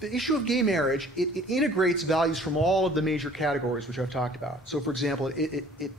the issue of gay marriage, it, it, integrates values from all of the major categories which I've talked about. So, for example, it, it,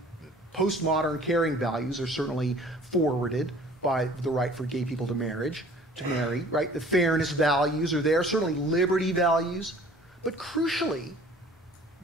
postmodern caring values are certainly forwarded by the right for gay people to marriage, to marry, right? The fairness values are there, certainly liberty values. But crucially,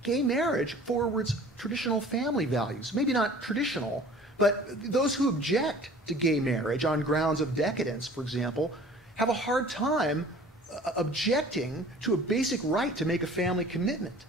gay marriage forwards traditional family values. Maybe not traditional, but those who object to gay marriage on grounds of decadence, for example, have a hard time uh, objecting to a basic right to make a family commitment.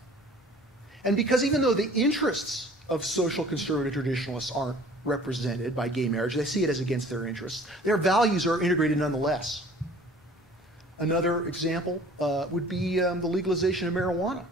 And because even though the interests of social conservative traditionalists aren't represented by gay marriage, they see it as against their interests, their values are integrated nonetheless. Another example uh, would be um, the legalization of marijuana.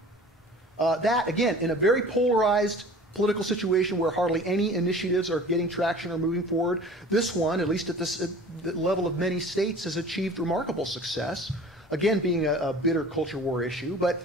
Uh, that, again, in a very polarized political situation where hardly any initiatives are getting traction or moving forward, this one, at least at, this, at the level of many states, has achieved remarkable success. Again, being a, a bitter culture war issue, but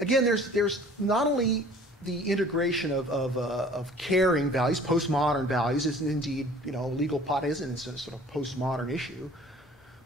again, there's, there's not only the integration of, of, uh, of caring values, postmodern values, is indeed, you know, legal pot isn't a sort of postmodern issue.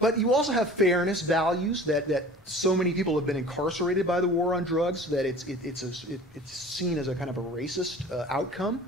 But you also have fairness values that, that so many people have been incarcerated by the war on drugs that it's, it, it's, a, it, it's seen as a kind of a racist uh, outcome.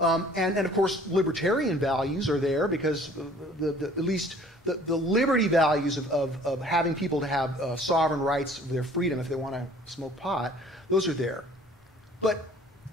Um, and, and of course, libertarian values are there because the, the, at least the, the liberty values of, of, of having people to have uh, sovereign rights of their freedom if they want to smoke pot, those are there. But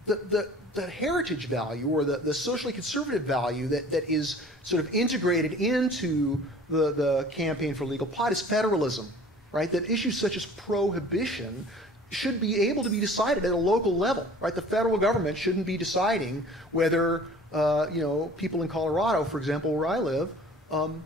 the, the, the heritage value or the, the socially conservative value that, that is sort of integrated into the, the campaign for legal pot is federalism, right? That issues such as prohibition should be able to be decided at a local level, right? The federal government shouldn't be deciding whether, uh, you know, people in Colorado, for example, where I live, um,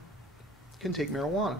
can take marijuana.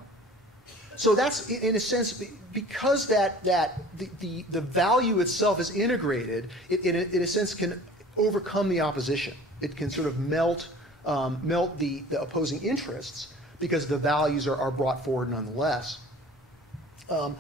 So that's, in a sense, because that, that the, the, the value itself is integrated, it, in, a, in a sense, can overcome the opposition. It can sort of melt, um, melt the, the opposing interests because the values are, are brought forward nonetheless. Um,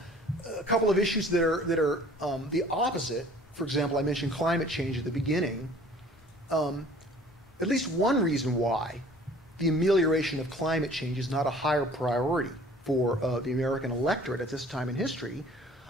a couple of issues that are, that are um, the opposite, for example, I mentioned climate change at the beginning. Um, at least one reason why the amelioration of climate change is not a higher priority for uh, the American electorate at this time in history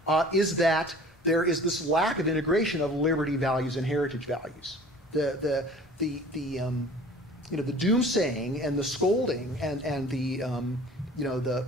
uh, is that there is this lack of integration of liberty values and heritage values. The, the, the, the, um, you know, the doomsaying and the scolding and, and the, um, you know, the,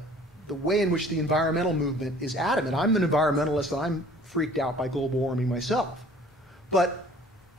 the way in which the environmental movement is adamant. I'm an environmentalist and I'm freaked out by global warming myself. But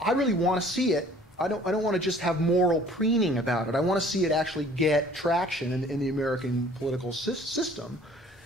I really want to see it I don't, I don't want to just have moral preening about it. I want to see it actually get traction in, in the American political sy- system.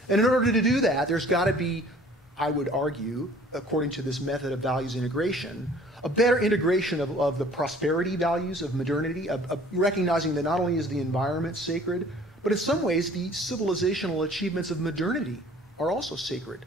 And in order to do that, there's got to be, I would argue, according to this method of values integration, a better integration of, of the prosperity values of modernity, of, of recognizing that not only is the environment sacred, but in some ways the civilizational achievements of modernity are also sacred.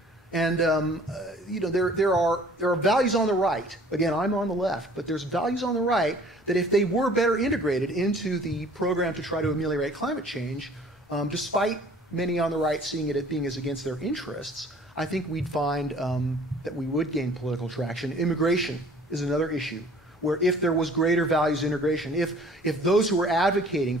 And um, uh, you know, there, there, are, there are values on the right. Again, I'm on the left, but there's values on the right that if they were better integrated into the program to try to ameliorate climate change, um, despite many on the right seeing it as being as against their interests, I think we'd find um, that we would gain political traction. Immigration is another issue where if there was greater values integration, if, if those who were advocating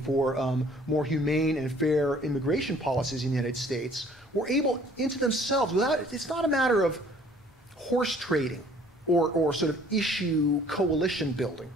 for um, more humane and fair immigration policies in the United States were able into themselves without it's not a matter of horse trading or, or sort of issue coalition building.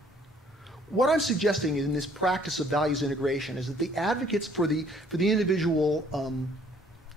What I'm suggesting in this practice of values integration is that the advocates for the, for the individual um,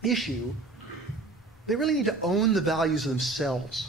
issue, they really need to own the values themselves.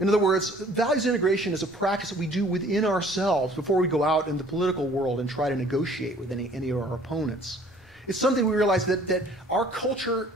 In other words, values integration is a practice that we do within ourselves before we go out in the political world and try to negotiate with any, any of our opponents. It's something we realize that, that our culture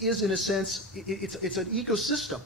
is, in a sense, it's, it's an ecosystem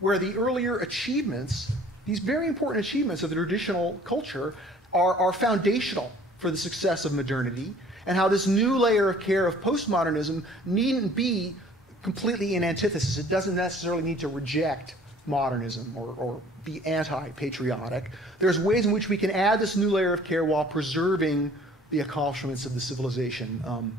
where the earlier achievements, these very important achievements of the traditional culture, are, are foundational for the success of modernity, and how this new layer of care of postmodernism needn't be completely in antithesis. It doesn't necessarily need to reject modernism or, or be anti patriotic. There's ways in which we can add this new layer of care while preserving the accomplishments of the civilization um,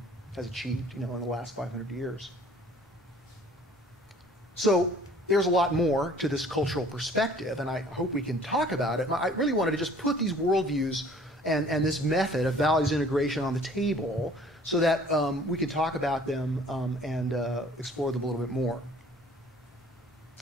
has achieved you know, in the last 500 years. So there's a lot more to this cultural perspective, and I hope we can talk about it. I really wanted to just put these worldviews and, and this method of values integration on the table so that um, we can talk about them um, and uh, explore them a little bit more.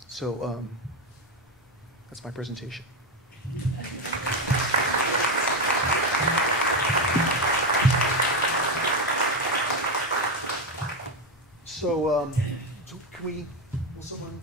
So um, that's my presentation. So, um, so can we, will someone,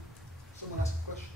someone ask a question?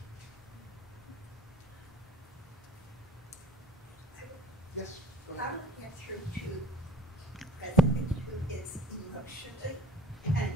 Yes, go How ahead. do we get through to President who is emotionally and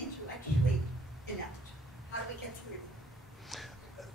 intellectually inept? How do we get through?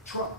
Trump.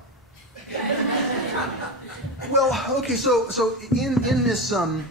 well, okay, so so in in this um,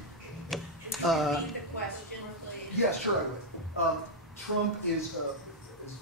uh, question, please. yeah, sure, I would. Um, Trump is, uh, is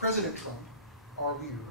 President Trump, our leader,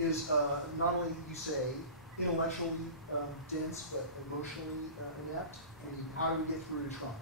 is uh, not only you say intellectually um, dense but emotionally uh, inept. And how do we get through to Trump?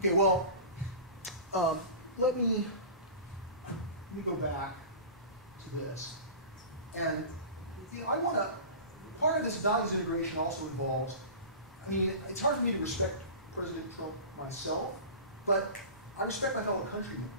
Okay, well, um, let me let me go back to this. And you know, I want to. Part of this values integration also involves. I mean, it's hard for me to respect President Trump myself, but I respect my fellow countrymen.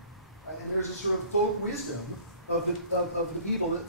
Right? And there's a sort of folk wisdom of the of, of the people that,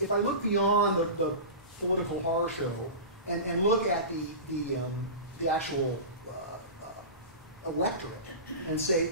if I look beyond the, the political horror show and, and look at the the um, the actual uh, uh, electorate and say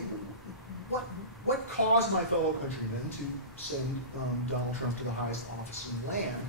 what what caused my fellow countrymen to send um, Donald Trump to the highest office in the land,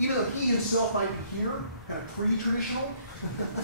even though he himself might be here, kind of pre-traditional.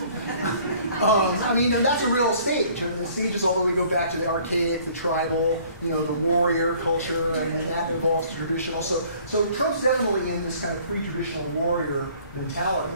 um, I mean, that's a real stage. I mean, the stages all the way go back to the archaic, the tribal, you know, the warrior culture, and, and that evolves to traditional. So, so Trump's definitely in this kind of pre-traditional warrior mentality.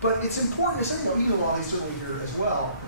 But it's important to say, you know, even while he's certainly here as well,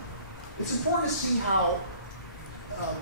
it's important to see how um,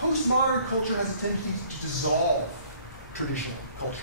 postmodern culture has a tendency to dissolve traditional culture.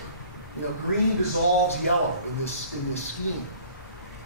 You know, green dissolves yellow in this in this scheme,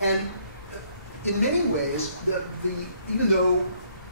and uh, in many ways, the, the even though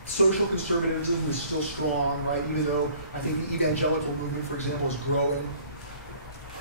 social conservatism is still strong, right? Even though I think the evangelical movement, for example, is growing,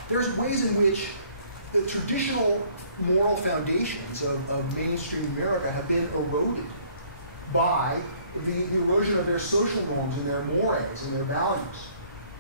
there's ways in which the traditional moral foundations of, of mainstream America have been eroded by the, the erosion of their social norms and their mores and their values.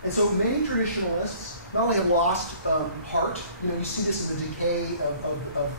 And so many traditionalists not only have lost um, heart, you know, you see this in the decay of, of, of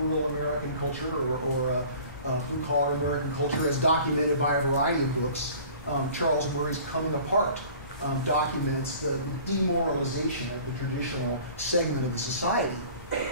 rural American culture or, or uh, uh, blue collar American culture as documented by a variety of books. Um, Charles Murray's Coming Apart um, documents the, demoralization of the traditional segment of the society.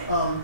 Um,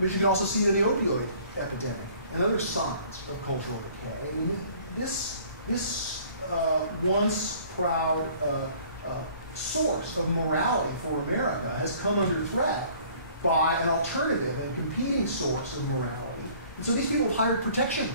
but you can also see it in the opioid epidemic and other signs of cultural decay. I mean, this, this uh, once proud uh, uh, source of morality for America has come under threat by an alternative and competing source of morality. And so these people have hired protection.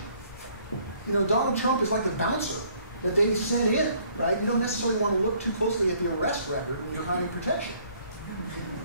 You know, Donald Trump is like the bouncer that they sent in, right? You don't necessarily want to look too closely at the arrest record when you're hiring protection.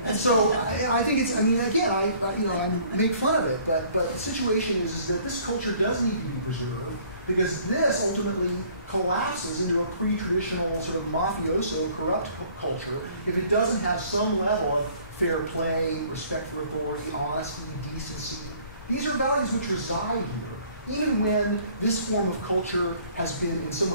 And so I, I think it's, I mean, again, I, I, you know, I make fun of it, but, but the situation is, is that this culture does need to be preserved because this ultimately collapses into a pre-traditional sort of mafioso corrupt cu- culture if it doesn't have some level of fair play, respect for authority, honesty, decency. These are values which reside here, even when this form of culture has been in some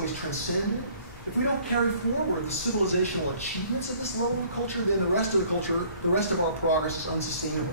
ways transcended. If we don't carry forward the civilizational achievements of this level of culture, then the rest of the culture, the rest of our progress is unsustainable.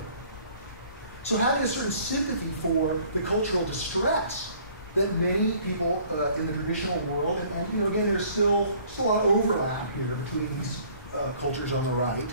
So having a certain sympathy for the cultural distress that many people uh, in the traditional world, and, and, you know, again, there's still, still a lot of overlap here between these uh, cultures on the right,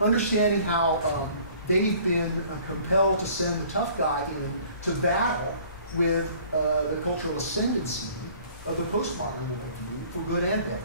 understanding how um, they've been uh, compelled to send the tough guy in to battle with uh, the cultural ascendancy of the postmodern worldview for good and bad.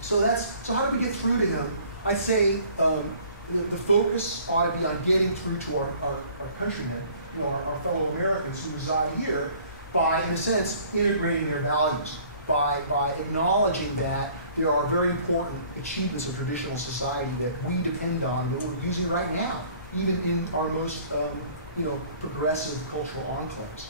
So that's so. How do we get through to him? I say um, the, the focus ought to be on getting through to our, our, our countrymen, you know, our, our fellow Americans who reside here, by, in a sense, integrating their values, by, by acknowledging that there are very important achievements of traditional society that we depend on, that we're using right now, even in our most um, you know, progressive cultural enclaves.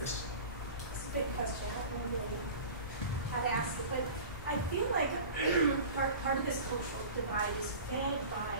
Yes? It's a big question. I don't know really how to ask it, but I feel like part, part of this cultural divide is fed by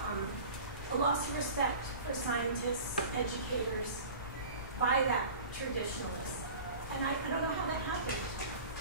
um, a loss of respect for scientists, educators, by that traditionalist. And I, I don't know how that happened.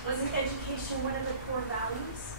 Wasn't education one of the core values?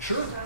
Sure. So,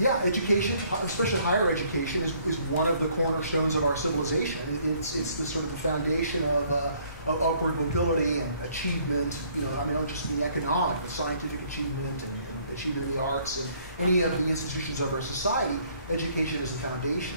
Yeah, education, especially higher education, is, is one of the cornerstones of our civilization. It- It's, it's the sort of the foundation of, uh, of upward mobility and achievement, you know, I mean, not just in the economic, but scientific achievement and, and achievement in the arts and any of the institutions of our society, education is the foundation.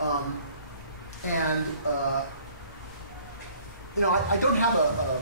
Um, and, uh, you know, I, I don't have a, a,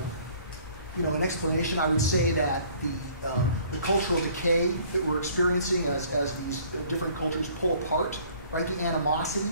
you know, an explanation. I would say that the, um, the cultural decay that we're experiencing as, as these different cultures pull apart, right? The animosity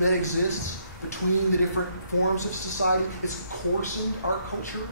that exists between the different forms of society, it's coarsened our culture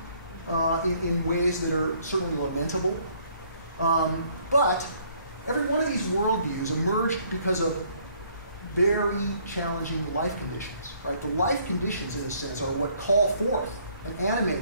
uh, in, in ways that are certainly lamentable. Um, but every one of these worldviews emerged because of very challenging life conditions, right? The life conditions, in a sense, are what call forth and animate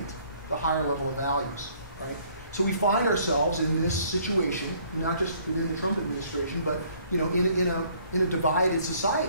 the higher level of values, right? So we find ourselves in this situation, not just within the Trump administration, but you know, in, a- in a in a divided society.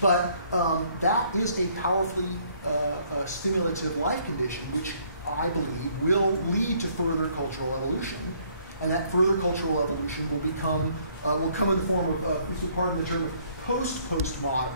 But um, that is a powerfully uh, uh, stimulative life condition, which I believe will lead to further cultural evolution, and that further cultural evolution will become uh, will come in the form of, uh, pardon the term, post-postmodern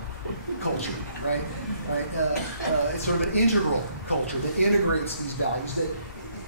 culture, right? Right? Uh, uh, it's sort of an integral culture that integrates these values. That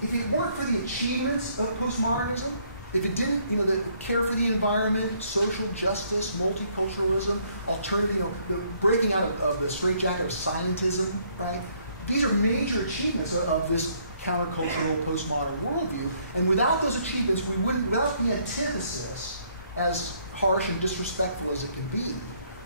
if it weren't for the achievements of postmodernism, if it didn't, you know, the care for the environment, social justice, multiculturalism, alternative, you know, the breaking out of, of the straitjacket of scientism, right? These are major achievements of, of this countercultural postmodern worldview. And without those achievements, we wouldn't, without the antithesis, as harsh and disrespectful as it can be,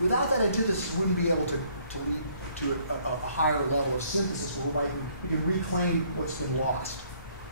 without that antithesis, we wouldn't be able to, to lead to a, a, a higher level of synthesis where we can, reclaim what's been lost,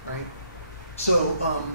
right? So, um,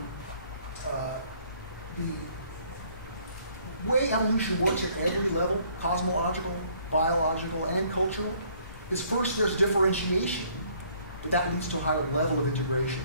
uh, the way evolution works at every level, cosmological, biological, and cultural, is first there's differentiation, but that leads to a higher level of integration.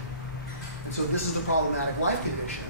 And so this is the problematic life condition,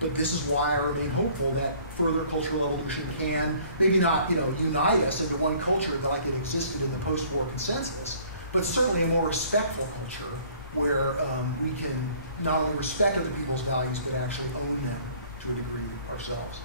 but this is why I remain hopeful that further cultural evolution can maybe not, you know, unite us into one culture like it existed in the post-war consensus, but certainly a more respectful culture where um, we can not only respect other people's values but actually own them to a degree ourselves.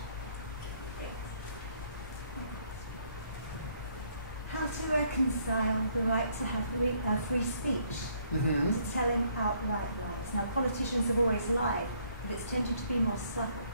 How to reconcile the right to have free, uh, free speech Mm-hmm. to telling outright lies? Now, politicians have always lied, but it's tended to be more subtle.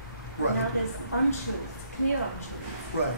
Right. Now there's untruths, clear untruths. Right.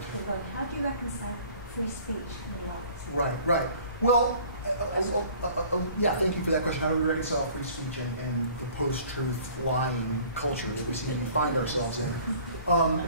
How do you reconcile free speech and lies? Right, right. Well, uh, uh, uh, uh, yeah, thank you for that question. How do we reconcile free speech and, and the post-truth lying culture that we seem to find ourselves in? Um,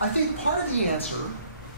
I think part of the answer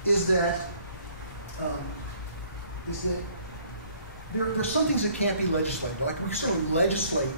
is that um, is that there, there's some things that can't be legislated. Like we sort of legislate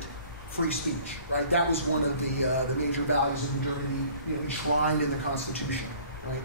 free speech, right? That was one of the uh, the major values of modernity, you know, enshrined in the Constitution, right?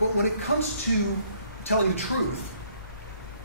But when it comes to telling the truth,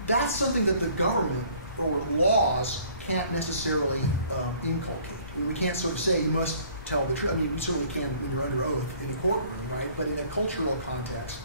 that's something that the government or laws can't necessarily um, inculcate. I mean, we can't sort of say you must tell the truth. I mean, you certainly can when you're under oath in a courtroom, right? But in a cultural context,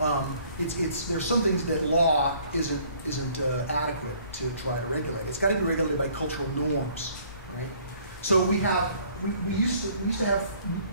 um, it's, it's, there's some things that law isn't, isn't uh, adequate to try to regulate. It's got to be regulated by cultural norms, right? So we have, we, we, used to, we used to have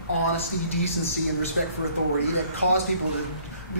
honesty, decency, and respect for authority that caused people to,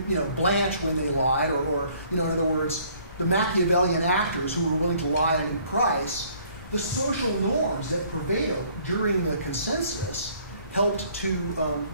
you know, blanch when they lied, or, or you know, in other words, the Machiavellian actors who were willing to lie at any price. The social norms that prevailed during the consensus helped to um,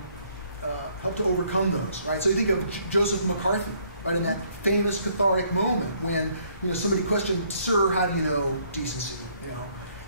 uh, help to overcome those, right? So you think of J- Joseph McCarthy, right, in that famous cathartic moment when you know somebody questioned, "Sir, how do you know decency?"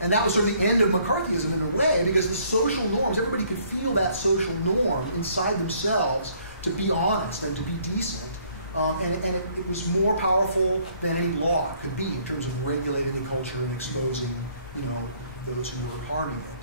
And that was sort of the end of McCarthyism in a way, because the social norms, everybody could feel that social norm inside themselves to be honest and to be decent. Um, and and it, it, was more powerful than any law could be in terms of regulating the culture and exposing, you know, those who were harming it.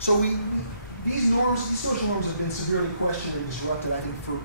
So we, these norms, these social norms have been severely questioned and disrupted, I think, for,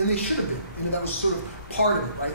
and they should have been. And that was sort of part of it, right?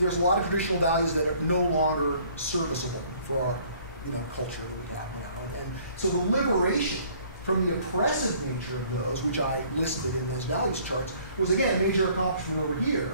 There's a lot of traditional values that are no longer serviceable for our, you know, culture that we have now. And so the liberation from the oppressive nature of those, which I listed in those values charts, was again a major accomplishment over here.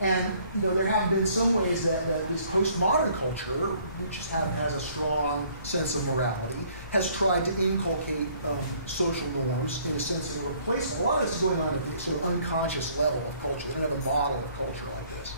And you know, there have been some ways that, that this postmodern culture, which have, has a strong sense of morality, has tried to inculcate um, social norms in a sense of replacement. A lot of this going on at the sort of unconscious level of culture. They don't have a model of culture like this.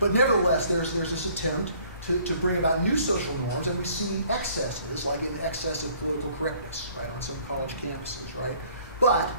But nevertheless, there's, there's this attempt to, to bring about new social norms, and we see excesses, like in excess of political correctness, right, on some college campuses, right? But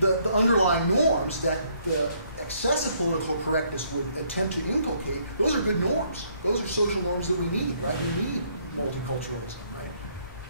the, the underlying norms that the excessive political correctness would attempt to inculcate, those are good norms. Those are social norms that we need, right? We need multiculturalism, right?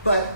But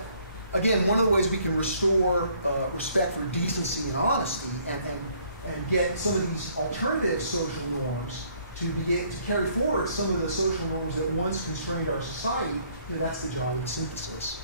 again, one of the ways we can restore uh, respect for decency and honesty and, and, and get some of these alternative social norms to begin to carry forward some of the social norms that once constrained our society, you know, that's the job of synthesis.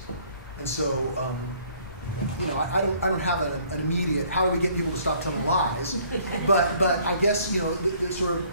And so, um, you know, I, I, don't, I don't have an, an, immediate how do we get people to stop telling lies, but but I guess you know, the, the sort of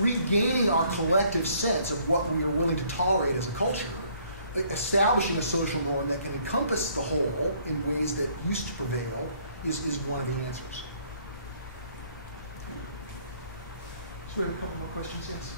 regaining our collective sense of what we are willing to tolerate as a culture, establishing a social norm that can encompass the whole in ways that used to prevail is, is one of the answers. We have a couple more questions, yes.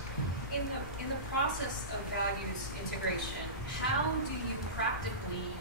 In the in the process of values integration, how do you practically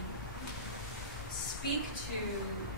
speak to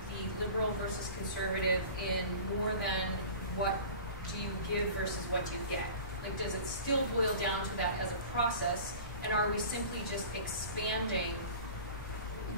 the liberal versus conservative in more than what do you give versus what do you get? Like, does it still boil down to that as a process? And are we simply just expanding,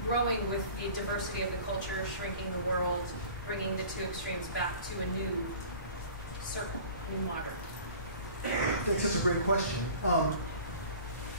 growing with the diversity of the culture, shrinking the world, bringing the two extremes back to a new circle, new modern? That's such a great question. Um,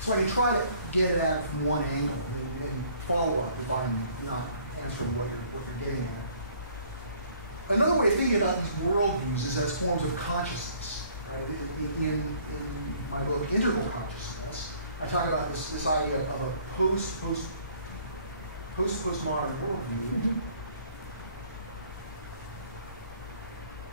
so I can try to get at from one angle and, and follow up if I'm not answering what you're, what you're getting at. Another way of thinking about these worldviews is as forms of consciousness. Right? In, in, in my book, Integral Consciousness, I talk about this, this idea of a post post post postmodern worldview.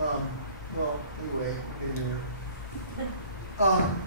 Um, well, anyway, in there. Um,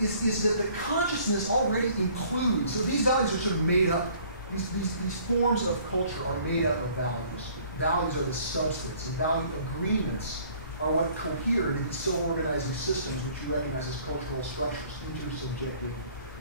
is, is that the consciousness already includes, so these values are sort of made up these, these, these forms of culture are made up of values. Values are the substance, and value agreements are what cohere into these self-organizing systems which you recognize as cultural structures, intersubjective,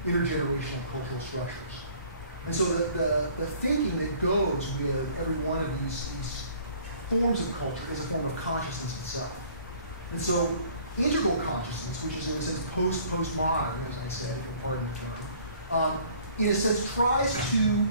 intergenerational cultural structures. And so the, the, the thinking that goes with every one of these, these forms of culture is a form of consciousness itself. And so integral consciousness, which is in a sense post-postmodern, as I said, pardon the term, um, in a sense tries to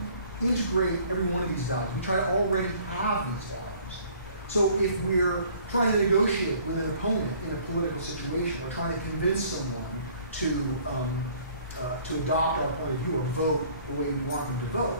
integrate every one of these values. We try to already have these values. So if we're trying to negotiate with an opponent in a political situation, or trying to convince someone to um, uh, to adopt our point of view or vote the way we want them to vote,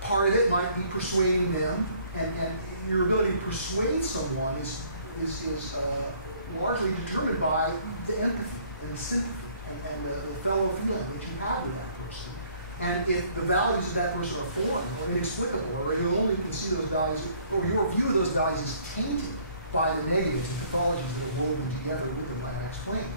part of it might be persuading them, and, and your ability to persuade someone is is, is uh, largely determined by the empathy and sympathy and, and the, the fellow feeling that you have with that person. and if the values of that person are foreign or inexplicable, or you only can see those values, or your view of those values is tainted by the negatives and pathologies that are woven together with them, like I explained,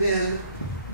then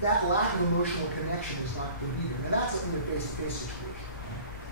that lack of emotional connection is not going to be there. Now that's in a face-to-face situation.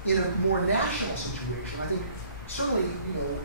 In a more national situation, I think certainly, you know,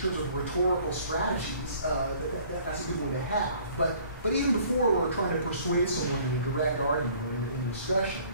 in terms of rhetorical strategies, uh, that, that, that's a good one to have. But, but even before we're trying to persuade someone in a direct argument in, in discussion,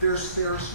there's, there's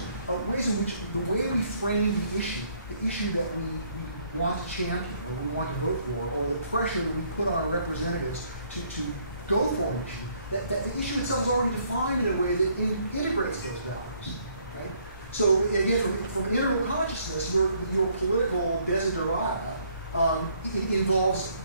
ways in which the way we frame the issue, the issue that we, we want to champion or we want to vote for, or the pressure that we put on our representatives to, to go for an issue, that, that the issue itself is already defined in a way that in, integrates those values. Right? So again, from, from integral consciousness, your, your political desiderata um, involves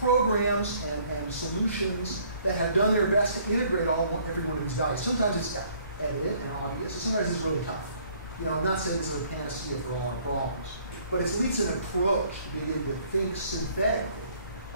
programs and, and solutions that have done their best to integrate all every one of these values. Sometimes it's evident and obvious, and sometimes it's really tough. You know, I'm not saying this is a panacea for all our problems, but it's at least an approach to beginning to think synthetically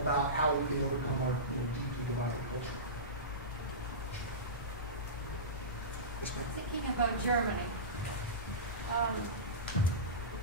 about how we can overcome our you know, deeply divided culture. Thinking about Germany, um,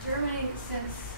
Germany since over the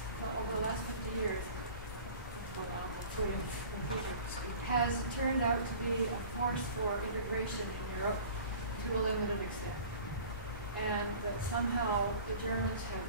last 50 years, has turned out to be a force for integration in Europe to a limited extent. And that somehow the Germans have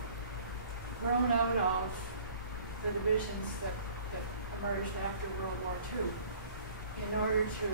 grown out of the divisions that, that emerged after World War II in order to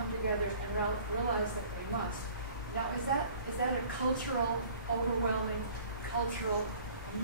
come together and realize that they must. Now, is that is that a cultural, overwhelming cultural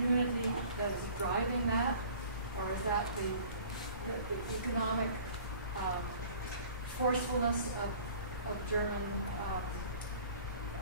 unity that is driving that, or is that the the, the economic um, forcefulness of, of German. Um,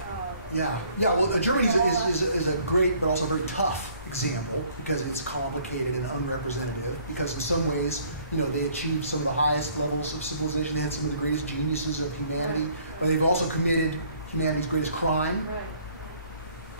uh, yeah, yeah. Well, Germany is, is, is, is, a great but also very tough example because it's complicated and unrepresentative. Because in some ways, you know, they achieved some of the highest levels of civilization. They had some of the greatest geniuses of humanity, right. but they've also committed humanity's greatest crime. Right.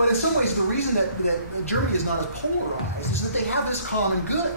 But in some ways, the reason that, that Germany is not as polarized is that they have this common good,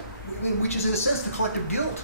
which is in a sense the collective guilt.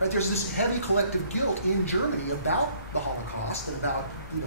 Right? There's this heavy collective guilt in Germany about the Holocaust and about you know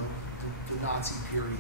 the, the Nazi period,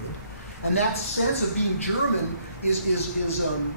and that sense of being German is is is um,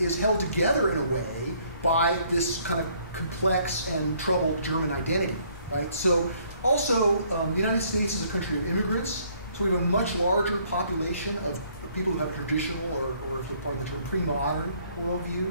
is held together in a way by this kind of complex and troubled German identity. Right. So also um, the United States is a country of immigrants, so we have a much larger population of people who have a traditional or, or if part of the term pre-modern worldview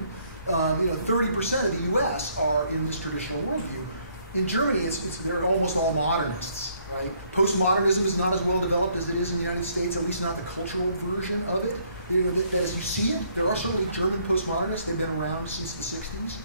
um, you know, 30% of the U.S. are in this traditional worldview. In Germany, it's, it's, they're almost all modernists, right? Postmodernism is not as well developed as it is in the United States, at least not the cultural version of it. You know, as you see it, there are certainly German postmodernists. They've been around since the 60s.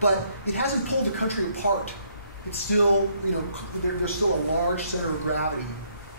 But it hasn't pulled the country apart. It's still, you know, there, there's still a large center of gravity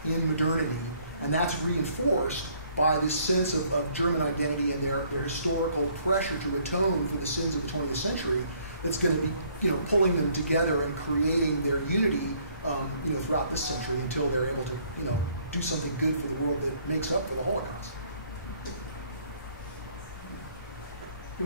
in modernity, and that's reinforced by this sense of, of German identity and their, their historical pressure to atone for the sins of the 20th century that's going to be you know, pulling them together and creating their unity um, you know, throughout this century until they're able to you know, do something good for the world that makes up for the Holocaust.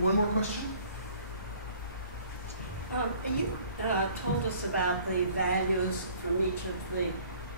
one more question? Um, you uh, told us about the values from each of the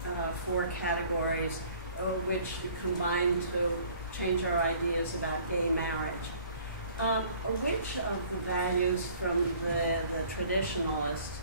uh, four categories which combine to change our ideas about gay marriage. Um, which of the values from the, the traditionalists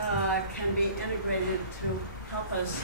uh, can be integrated to help us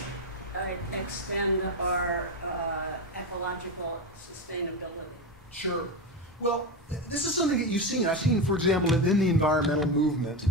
uh, extend our uh, ecological sustainability? Sure. Well, this is something that you've seen. I've seen, for example, within the environmental movement.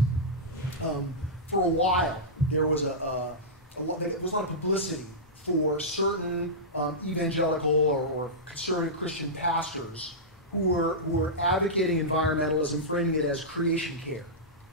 Um, for a while, there was a, a, a lot, there was a lot of publicity for certain um, evangelical or, or, conservative Christian pastors who were, who were advocating environmentalism, framing it as creation care,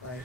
right?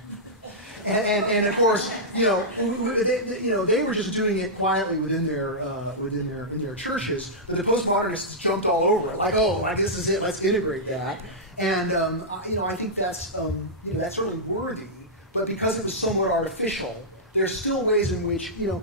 And, and, and of course, you know, they, you know, they were just doing it quietly within their uh, within their in their churches, but the postmodernists jumped all over it, like, oh, like this is it, let's integrate that. And um, you know, I think that's um, you know that's really worthy, but because it was somewhat artificial, there's still ways in which you know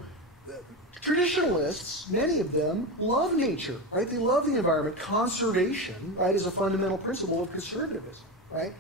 Traditionalists, many of them, love nature, right? They love the environment. Conservation, right, is a fundamental principle of conservatism, right?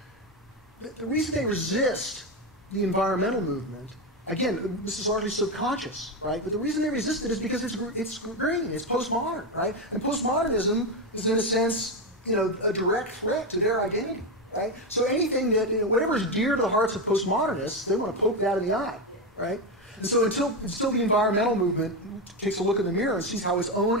The, the reason they resist the environmental movement, again, this is largely subconscious, right? But the reason they resist it is because it's, it's green, it's postmodern, right? And postmodernism is, in a sense, you know, a direct threat to their identity, right? So anything that, you know, whatever is dear to the hearts of postmodernists, they want to poke that in the eye, right? And so until, until the environmental movement takes a look in the mirror and sees how its own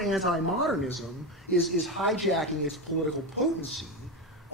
anti-modernism is, is hijacking its political potency,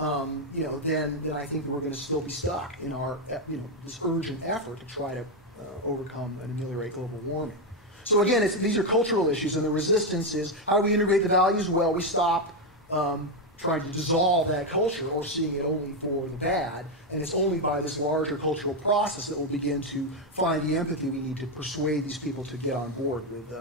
um, you know, then, then I think we're going to still be stuck in our, you know, this urgent effort to try to uh, overcome and ameliorate global warming. So again, these are cultural issues, and the resistance is how do we integrate the values? Well, we stop um, trying to dissolve that culture or seeing it only for the bad. And it's only by this larger cultural process that we'll begin to find the empathy we need to persuade these people to get on board with uh,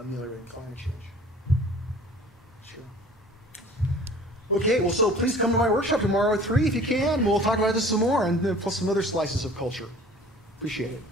ameliorating climate change. Sure. Okay, well, so please come to my workshop tomorrow at 3 if you can. We'll talk about this some more and plus some other slices of culture. Appreciate it.